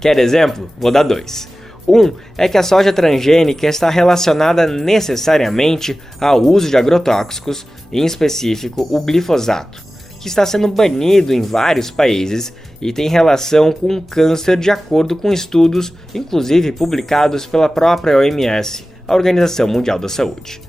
Quer exemplo? Vou dar dois. Um é que a soja transgênica está relacionada necessariamente ao uso de agrotóxicos, em específico o glifosato, que está sendo banido em vários países e tem relação com o câncer de acordo com estudos, inclusive publicados pela própria OMS, a Organização Mundial da Saúde.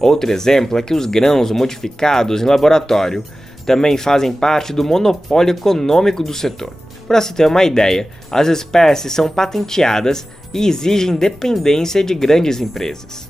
Outro exemplo é que os grãos modificados em laboratório também fazem parte do monopólio econômico do setor. Para se ter uma ideia, as espécies são patenteadas e exige independência de grandes empresas.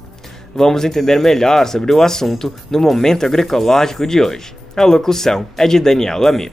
Vamos entender melhor sobre o assunto no Momento Agroecológico de hoje. A locução é de Daniel Lamir.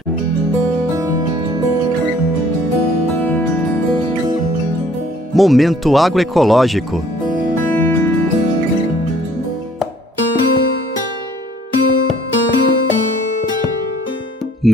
Momento Agroecológico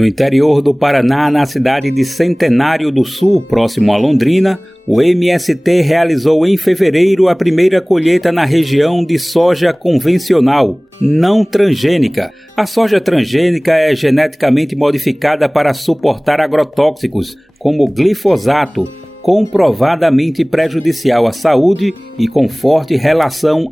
No interior do Paraná, na cidade de Centenário do Sul, próximo a Londrina, o MST realizou em fevereiro a primeira colheita na região de soja convencional, não transgênica. A soja transgênica é geneticamente modificada para suportar agrotóxicos, como glifosato, comprovadamente prejudicial à saúde e com forte relação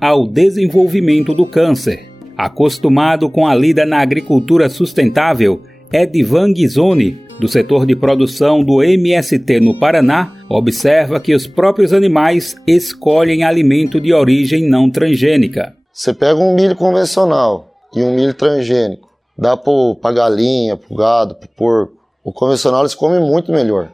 ao desenvolvimento do câncer. Acostumado com a lida na agricultura sustentável, Edvan Ghisoni, do setor de produção do MST no Paraná, observa que os próprios animais escolhem alimento de origem não transgênica. Você pega um milho convencional e um milho transgênico, dá para galinha, para gado, para porco. O convencional eles comem muito melhor.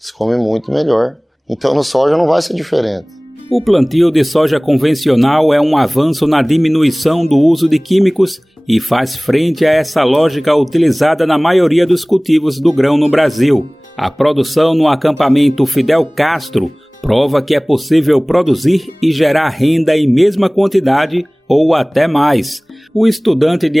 Eles comem muito melhor. Então no soja não vai ser diferente. O plantio de soja convencional é um avanço na diminuição do uso de químicos e faz frente a essa lógica utilizada na maioria dos cultivos do grão no Brasil. A produção no acampamento Fidel Castro prova que é possível produzir e gerar renda em mesma quantidade ou até mais. O estudante de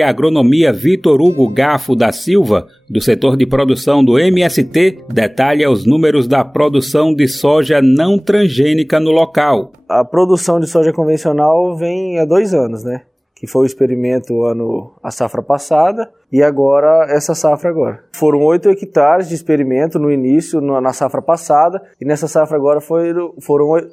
agronomia Vitor Hugo Gafo da Silva, do setor de produção do MST, detalha os números da produção de soja não transgênica no local. A produção de soja convencional vem há dois anos, né? Que foi o experimento ano a safra passada e agora essa safra agora. Foram 8 hectares de experimento no início, na safra passada, e nessa safra agora foi, foram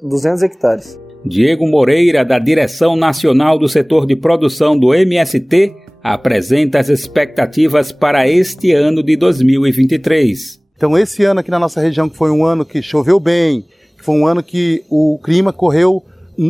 200 hectares. Diego Moreira, da Direção Nacional do Setor de Produção do MST, apresenta as expectativas para este ano de 2023. Então, esse ano aqui na nossa região, que foi um ano que choveu bem, foi um ano que o clima correu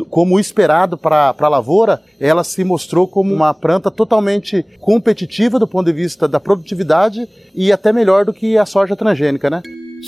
como esperado para a lavoura, ela se mostrou como uma planta totalmente competitiva do ponto de vista da produtividade e até melhor do que a soja transgênica, né?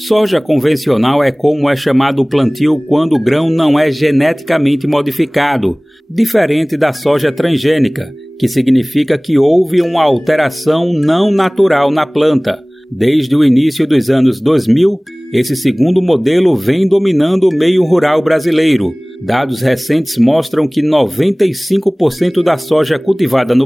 Soja convencional é como é chamado o plantio quando o grão não é geneticamente modificado, diferente da soja transgênica, que significa que houve uma alteração não natural na planta. Desde o início dos anos 2000, esse segundo modelo vem dominando o meio rural brasileiro, Dados recentes mostram que 95% da soja cultivada no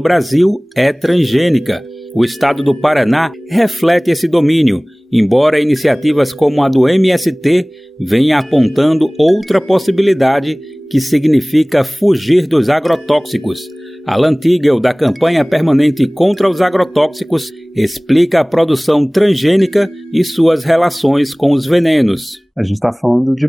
Brasil é transgênica. O estado do Paraná reflete esse domínio, embora iniciativas como a do MST venham apontando outra possibilidade que significa fugir dos agrotóxicos. Alan Tigel, da campanha permanente contra os agrotóxicos, explica a produção transgênica e suas relações com os venenos. A gente está falando de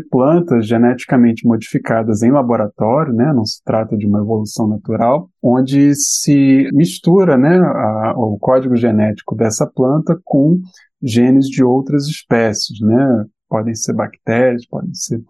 plantas geneticamente modificadas em laboratório, né? não se trata de uma evolução natural, onde se mistura né, a, o código genético dessa planta com genes de outras espécies. Né? Podem ser bactérias, podem ser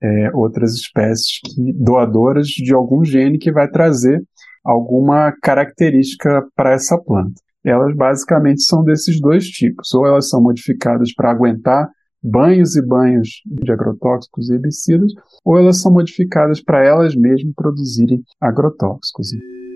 é, outras espécies que, doadoras de algum gene que vai trazer alguma característica para essa planta. Elas basicamente são desses dois tipos, ou elas são modificadas para aguentar banhos e banhos de agrotóxicos e herbicidas, ou elas são modificadas para elas mesmas produzirem agrotóxicos.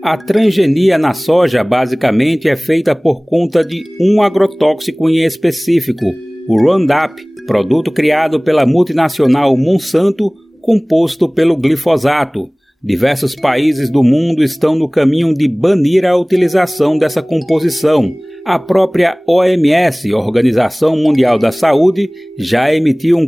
A transgenia na soja basicamente é feita por conta de um agrotóxico em específico, o Roundup, produto criado pela multinacional Monsanto, composto pelo glifosato. Diversos países do mundo estão no caminho de banir a utilização dessa composição. A própria OMS, Organização Mundial da Saúde, já emitiu um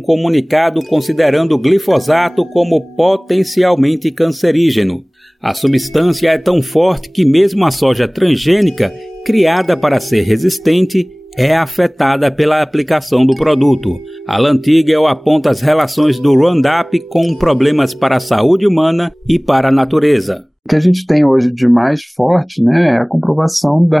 comunicado considerando o glifosato como potencialmente cancerígeno. A substância é tão forte que, mesmo a soja transgênica, criada para ser resistente, é afetada pela aplicação do produto. Alan Tigel aponta as relações do Roundup com problemas para a saúde humana e para a natureza. O que a gente tem hoje de mais forte né, é a comprovação da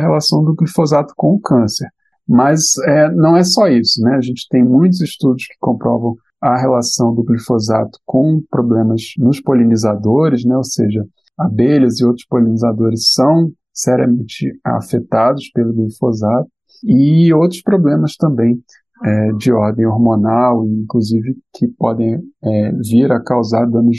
relação do glifosato com o câncer. Mas é, não é só isso, né? A gente tem muitos estudos que comprovam a relação do glifosato com problemas nos polinizadores, né? Ou seja, abelhas e outros polinizadores são seriamente afetados pelo glifosato e outros problemas também é, de ordem hormonal, inclusive que podem é, vir a causar danos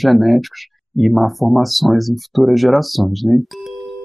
genéticos e malformações em futuras gerações. Né?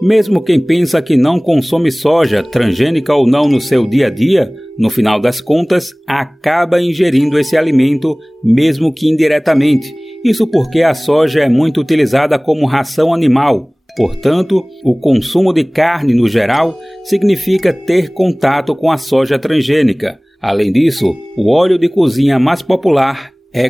Mesmo quem pensa que não consome soja, transgênica ou não, no seu dia a dia, no final das contas, acaba ingerindo esse alimento, mesmo que indiretamente. Isso porque a soja é muito utilizada como ração animal. Portanto, o consumo de carne no geral significa ter contato com a soja transgênica. Além disso, o óleo de cozinha mais popular é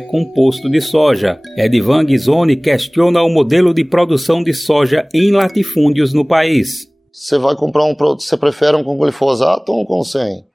composto de soja. Edvan Ghisoni questiona o modelo de produção de soja em latifúndios no país. Você vai comprar um produto, você prefere um com glifosato ou um com sem?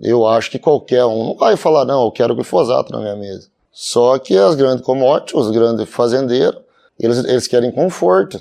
Eu acho que qualquer um não vai falar, não, eu quero glifosato na minha mesa. Só que as grandes commodities, os grandes fazendeiros, eles, eles querem conforto.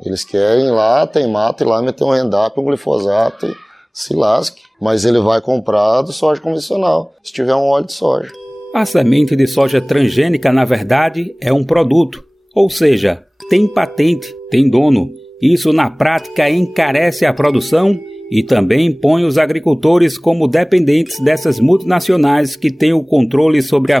Eles querem ir lá, tem mato, ir lá meter um rendap, um glifosato e se lasque. Mas ele vai comprar do soja convencional, se tiver um óleo de soja. A semente de soja transgênica, na verdade, é um produto, ou seja, tem patente, tem dono. Isso, na prática, encarece a produção e também põe os agricultores como dependentes dessas multinacionais que têm o controle sobre a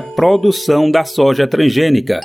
produção da soja transgênica.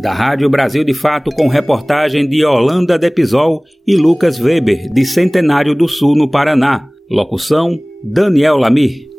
Da Rádio Brasil de Fato, com reportagem de Holanda Depisol e Lucas Weber, de Centenário do Sul, no Paraná. Locução: Daniel Lamir.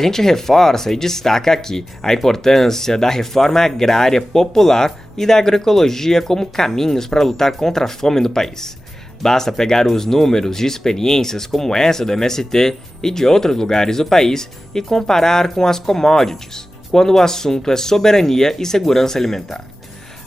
A gente reforça e destaca aqui a importância da reforma agrária popular e da agroecologia como caminhos para lutar contra a fome no país. Basta pegar os números de experiências como essa do MST e de outros lugares do país e comparar com as commodities, quando o assunto é soberania e segurança alimentar.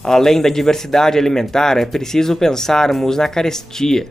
Além da diversidade alimentar, é preciso pensarmos na carestia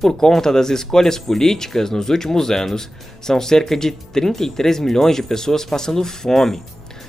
por conta das escolhas políticas nos últimos anos, são cerca de 33 milhões de pessoas passando fome.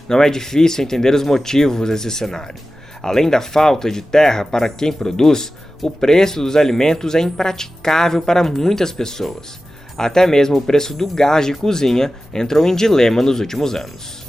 Não é difícil entender os motivos desse cenário. Além da falta de terra para quem produz, o preço dos alimentos é impraticável para muitas pessoas. Até mesmo o preço do gás de cozinha entrou em dilema nos últimos anos.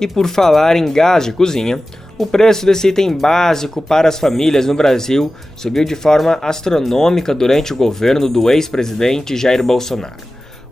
E por falar em gás de cozinha, o preço desse item básico para as famílias no Brasil subiu de forma astronômica durante o governo do ex-presidente Jair Bolsonaro.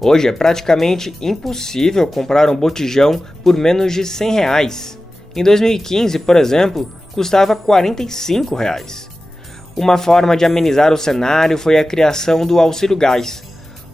Hoje é praticamente impossível comprar um botijão por menos de 100 reais. Em 2015, por exemplo, custava 45 reais. Uma forma de amenizar o cenário foi a criação do Auxílio Gás,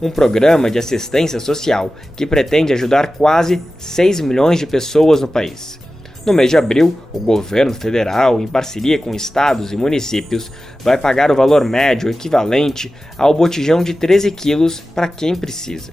um programa de assistência social que pretende ajudar quase 6 milhões de pessoas no país. No mês de abril, o governo federal, em parceria com estados e municípios, vai pagar o valor médio equivalente ao botijão de 13 quilos para quem precisa.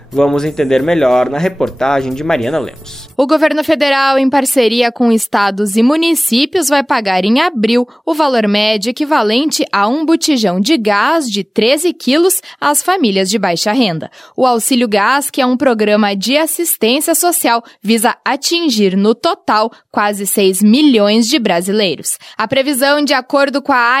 Vamos entender melhor na reportagem de Mariana Lemos. O governo federal, em parceria com estados e municípios, vai pagar em abril o valor médio equivalente a um botijão de gás de 13 quilos às famílias de baixa renda. O Auxílio Gás, que é um programa de assistência social, visa atingir no total quase 6 milhões de brasileiros. A previsão, de acordo com a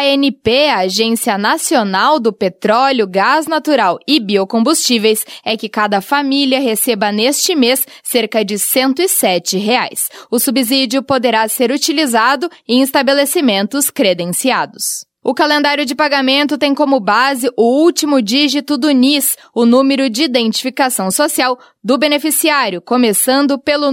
ANP, a Agência Nacional do Petróleo, Gás Natural e Biocombustíveis, é que cada família receba neste mês cerca de 107 reais. O subsídio poderá ser utilizado em estabelecimentos credenciados. O calendário de pagamento tem como base o último dígito do NIS, o número de identificação social do beneficiário, começando pelo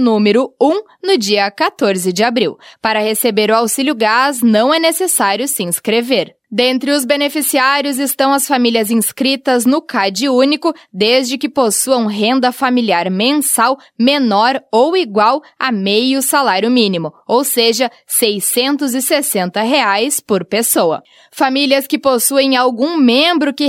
número 1 no dia 14 de abril. Para receber o auxílio gás, não é necessário se inscrever. Dentre os beneficiários estão as famílias inscritas no CAD único, desde que possuam renda familiar mensal menor ou igual a meio salário mínimo, ou seja, 660 reais por pessoa. Famílias que possuem algum membro que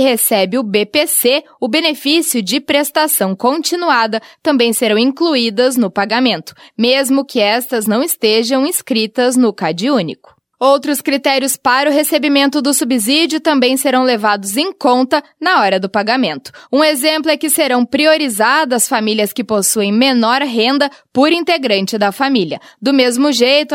recebe o BPC, o benefício de prestação continuada, também serão incluídas no pagamento, mesmo que estas não estejam inscritas no CAD único. Outros critérios para o recebimento do subsídio também serão levados em conta na hora do pagamento. Um exemplo é que serão priorizadas famílias que possuem menor renda por integrante da família. Do mesmo jeito,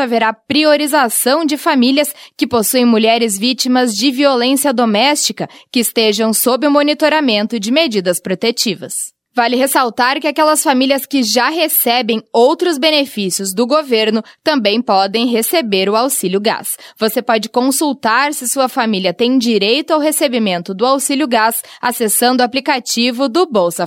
haverá priorização de famílias que possuem mulheres vítimas de violência doméstica que estejam sob o monitoramento de medidas protetivas. Vale ressaltar que aquelas famílias que já recebem outros benefícios do governo também podem receber o auxílio gás. Você pode consultar se sua família tem direito ao recebimento do auxílio gás acessando o aplicativo do Bolsa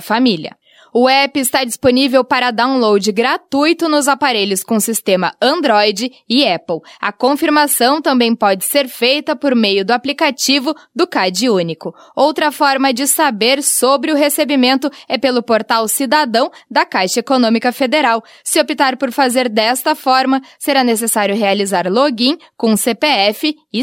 Família. O app está disponível para download gratuito nos aparelhos com sistema Android e Apple. A confirmação também pode ser feita por meio do aplicativo do CAD Único. Outra forma de saber sobre o recebimento é pelo portal Cidadão da Caixa Econômica Federal. Se optar por fazer desta forma, será necessário realizar login com CPF e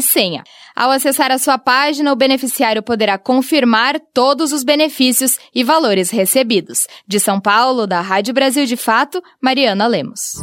senha. Ao acessar a sua página, o beneficiário poderá confirmar todos os benefícios e valores recebidos. De São Paulo, da Rádio Brasil de Fato, Mariana Lemos.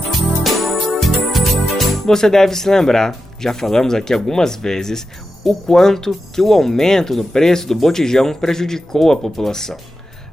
Você deve se lembrar, já falamos aqui algumas vezes, o quanto que o aumento no preço do botijão prejudicou a população.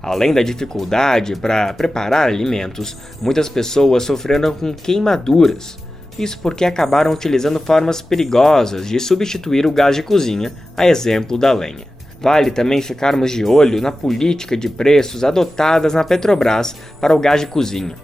Além da dificuldade para preparar alimentos, muitas pessoas sofreram com queimaduras. Isso porque acabaram utilizando formas perigosas de substituir o gás de cozinha, a exemplo da lenha. Vale também ficarmos de olho na política de preços adotadas na Petrobras para o gás de cozinha.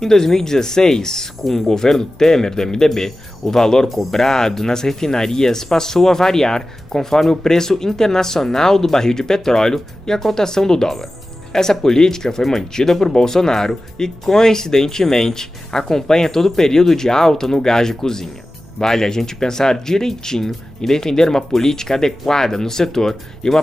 Em 2016, com o governo Temer do MDB, o valor cobrado nas refinarias passou a variar conforme o preço internacional do barril de petróleo e a cotação do dólar. Essa política foi mantida por Bolsonaro e, coincidentemente, acompanha todo o período de alta no gás de cozinha. Vale a gente pensar direitinho em defender uma política adequada no setor e uma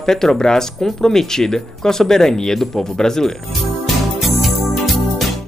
Petrobras comprometida com a soberania do povo brasileiro.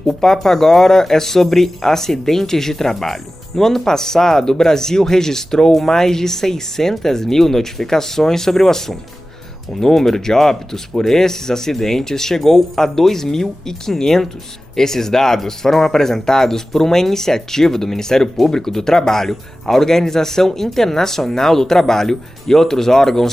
O papo agora é sobre acidentes de trabalho. No ano passado, o Brasil registrou mais de 600 mil notificações sobre o assunto. O número de óbitos por esses acidentes chegou a 2.500. Esses dados foram apresentados por uma iniciativa do Ministério Público do Trabalho, a Organização Internacional do Trabalho e outros órgãos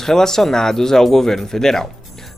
relacionados ao governo federal.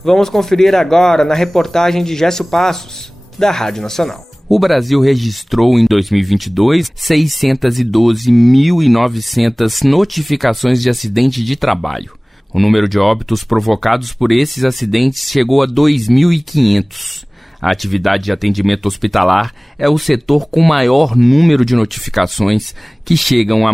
Vamos conferir agora na reportagem de Gécio Passos, da Rádio Nacional. O Brasil registrou em 2022 612.900 notificações de acidente de trabalho. O número de óbitos provocados por esses acidentes chegou a 2.500. A atividade de atendimento hospitalar é o setor com maior número de notificações, que chegam a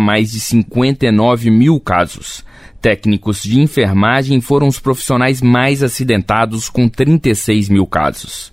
mais de 59 mil casos. Técnicos de enfermagem foram os profissionais mais acidentados, com 36 mil casos.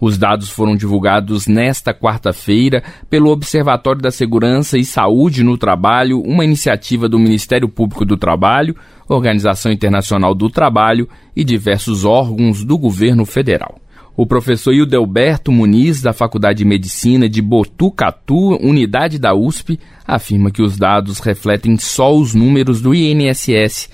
Os dados foram divulgados nesta quarta-feira pelo Observatório da Segurança e Saúde no Trabalho, uma iniciativa do Ministério Público do Trabalho, Organização Internacional do Trabalho e diversos órgãos do governo federal. O professor Hildelberto Muniz, da Faculdade de Medicina de Botucatu, unidade da USP, afirma que os dados refletem só os números do INSS,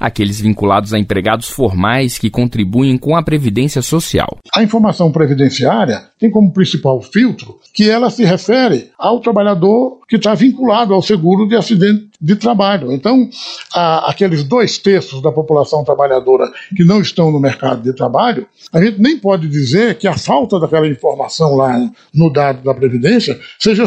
aqueles vinculados a empregados formais que contribuem com a Previdência Social. A informação previdenciária tem como principal filtro que ela se refere ao trabalhador que está vinculado ao seguro de acidente de trabalho. Então, a, aqueles dois terços da população trabalhadora que não estão no mercado de trabalho, a gente nem pode dizer que a falta daquela informação lá no dado da Previdência seja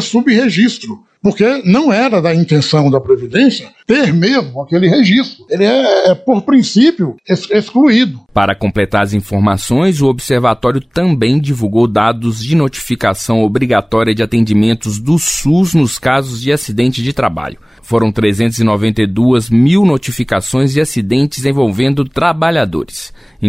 subregistro porque não era da intenção da Previdência ter mesmo aquele registro. Ele é, é por princípio, ex excluído. Para completar as informações, o Observatório também divulgou dados de notificação obrigatória de atendimentos do SUS nos casos de acidente de trabalho. Foram 392 mil notificações de acidentes envolvendo trabalhadores. Em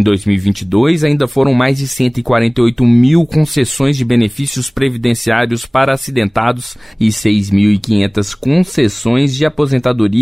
2022, ainda foram mais de 148 mil concessões de benefícios previdenciários para acidentados e 6.500 concessões de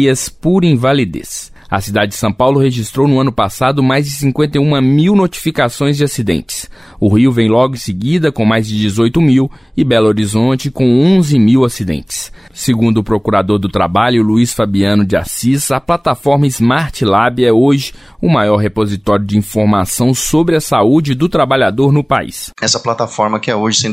aposentadorias por invalidez. A cidade de São Paulo registrou no ano passado mais de 51 mil notificações de acidentes. O Rio vem logo em seguida com mais de 18 mil e Belo Horizonte com 11 mil acidentes. Segundo o procurador do trabalho, Luiz Fabiano de Assis, a plataforma Smart Lab é hoje o maior repositório de informação sobre a saúde do trabalhador no país. Essa plataforma que é hoje, sem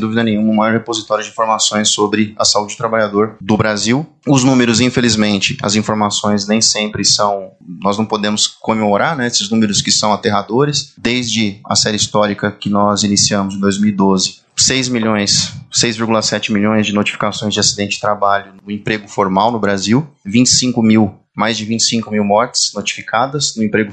dúvida nenhuma, o maior repositório de informações sobre a saúde do trabalhador do Brasil. Os números, infelizmente, as informações nem sempre são. Nós não podemos comemorar né, esses números que são aterradores. Desde a série histórica que nós iniciamos em 2012, 6 milhões, 6,7 milhões de notificações de acidente de trabalho no emprego formal no Brasil, 25 mil, mais de 25 mil mortes notificadas no emprego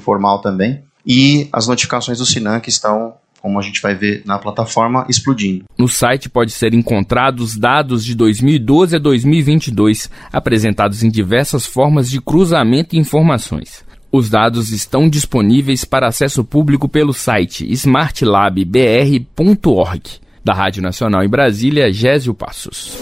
formal também, e as notificações do Sinan que estão como a gente vai ver na plataforma, explodindo. No site pode ser encontrados dados de 2012 a 2022, apresentados em diversas formas de cruzamento de informações. Os dados estão disponíveis para acesso público pelo site smartlabbr.org. Da Rádio Nacional em Brasília, Gésio Passos.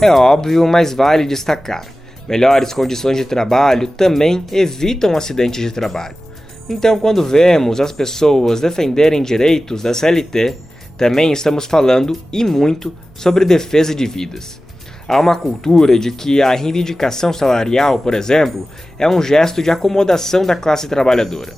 É óbvio, mas vale destacar: melhores condições de trabalho também evitam acidentes de trabalho. Então, quando vemos as pessoas defenderem direitos da CLT, também estamos falando e muito sobre defesa de vidas. Há uma cultura de que a reivindicação salarial, por exemplo, é um gesto de acomodação da classe trabalhadora.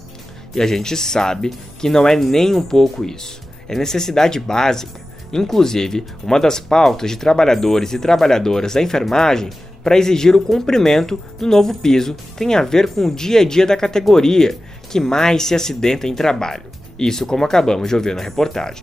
E a gente sabe que não é nem um pouco isso. É necessidade básica. Inclusive, uma das pautas de trabalhadores e trabalhadoras da enfermagem para exigir o cumprimento do novo piso tem a ver com o dia a dia da categoria que mais se acidenta em trabalho. Isso como acabamos de ouvir na reportagem.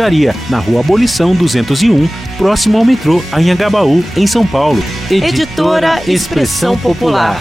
na Rua Abolição 201, próximo ao metrô Anhangabaú, em São Paulo. Editora Expressão Popular.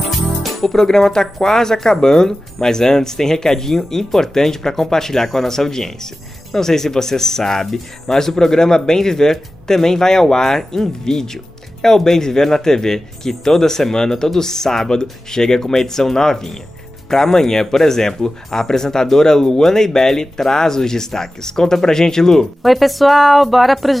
O programa está quase acabando, mas antes tem recadinho importante para compartilhar com a nossa audiência. Não sei se você sabe, mas o programa Bem Viver também vai ao ar em vídeo. É o Bem Viver na TV, que toda semana, todo sábado, chega com uma edição novinha. Para amanhã, por exemplo, a apresentadora Luana Ibelli traz os destaques. Conta pra gente, Lu. Oi, pessoal, bora para os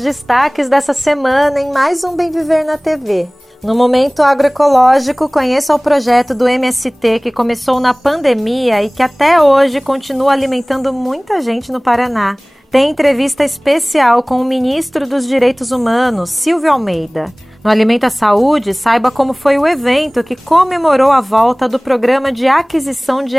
destaques dessa semana em mais um Bem Viver na TV. No momento agroecológico, conheça o projeto do MST que começou na pandemia e que até hoje continua alimentando muita gente no Paraná. Tem entrevista especial com o ministro dos Direitos Humanos, Silvio Almeida. No Alimenta Saúde, saiba como foi o evento que comemorou a volta do programa de aquisição de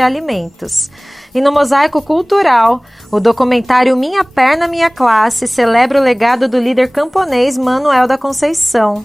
alimentos. E no Mosaico Cultural, o documentário Minha Perna Minha Classe celebra o legado do líder camponês Manuel da Conceição.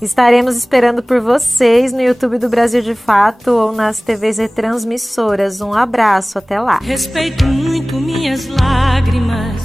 Estaremos esperando por vocês no YouTube do Brasil de Fato ou nas TVs retransmissoras. Um abraço, até lá. Respeito muito minhas lágrimas,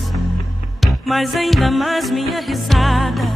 mas ainda mais minha risada.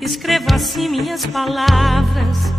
Escrevo assim minhas palavras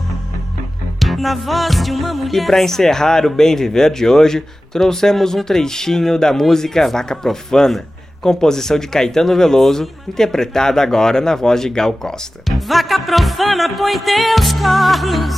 na voz de uma mulher. E para encerrar o Bem Viver de hoje, trouxemos um trechinho da música Vaca Profana composição de Caetano Veloso, interpretada agora na voz de Gal Costa. Vaca profana, põe teus cornos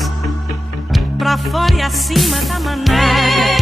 pra fora e acima da mané.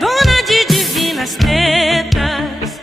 Dona de divinas tetas,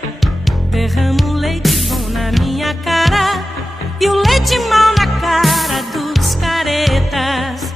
derrama o leite bom na minha cara e o leite mal na cara dos caretas.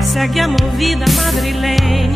Segue a movida madrilenha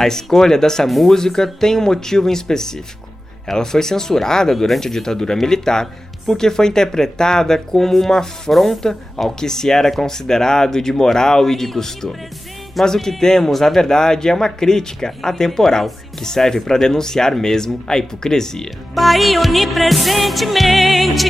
a escolha dessa música tem um motivo em específico. Ela foi censurada durante a ditadura militar porque foi interpretada como uma afronta ao que se era considerado de moral e de costume. Mas o que temos, na verdade, é uma crítica atemporal que serve para denunciar mesmo a hipocrisia. Bahia onipresentemente,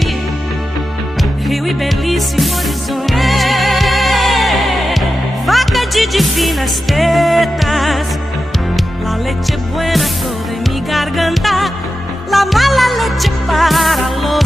rio e belíssimo horizonte, vaca de divinas tetas La leche buena toda en mi garganta, la mala leche para.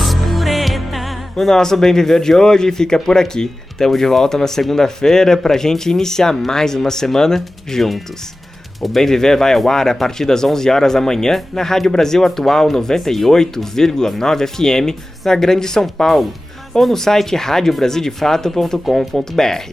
O nosso Bem Viver de hoje fica por aqui. Estamos de volta na segunda-feira para a gente iniciar mais uma semana juntos. O Bem Viver vai ao ar a partir das 11 horas da manhã na Rádio Brasil Atual 98,9 FM na Grande São Paulo ou no site radiobrasildefato.com.br.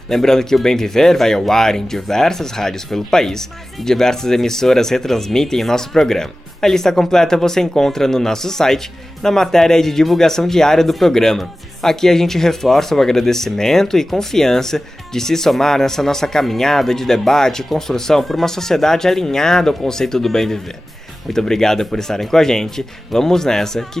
Lembrando que o Bem Viver vai ao ar em diversas rádios pelo país e diversas emissoras retransmitem nosso programa. A lista completa você encontra no nosso site, na matéria de divulgação diária do programa. Aqui a gente reforça o agradecimento e confiança de se somar nessa nossa caminhada de debate e construção por uma sociedade alinhada ao conceito do bem viver. Muito obrigado por estarem com a gente. Vamos nessa, que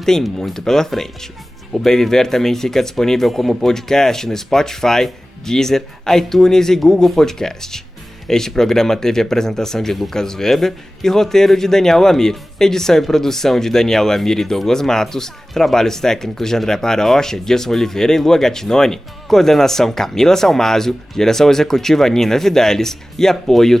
tem muito pela frente. O Bem Viver também fica disponível como podcast no Spotify, Deezer, iTunes e Google Podcast. Este programa teve apresentação de Lucas Weber e roteiro de Daniel Lamir, edição e produção de Daniel Lamir e Douglas Matos, trabalhos técnicos de André Parocha, Dilson Oliveira e Lua Gattinoni, coordenação Camila Salmásio, direção executiva Nina Fidelis e apoio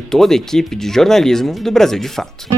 toda a equipe de jornalismo do Brasil de Fato.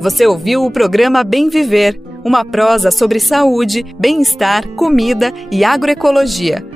Você ouviu o programa Bem Viver, uma prosa sobre saúde, bem-estar, comida e agroecologia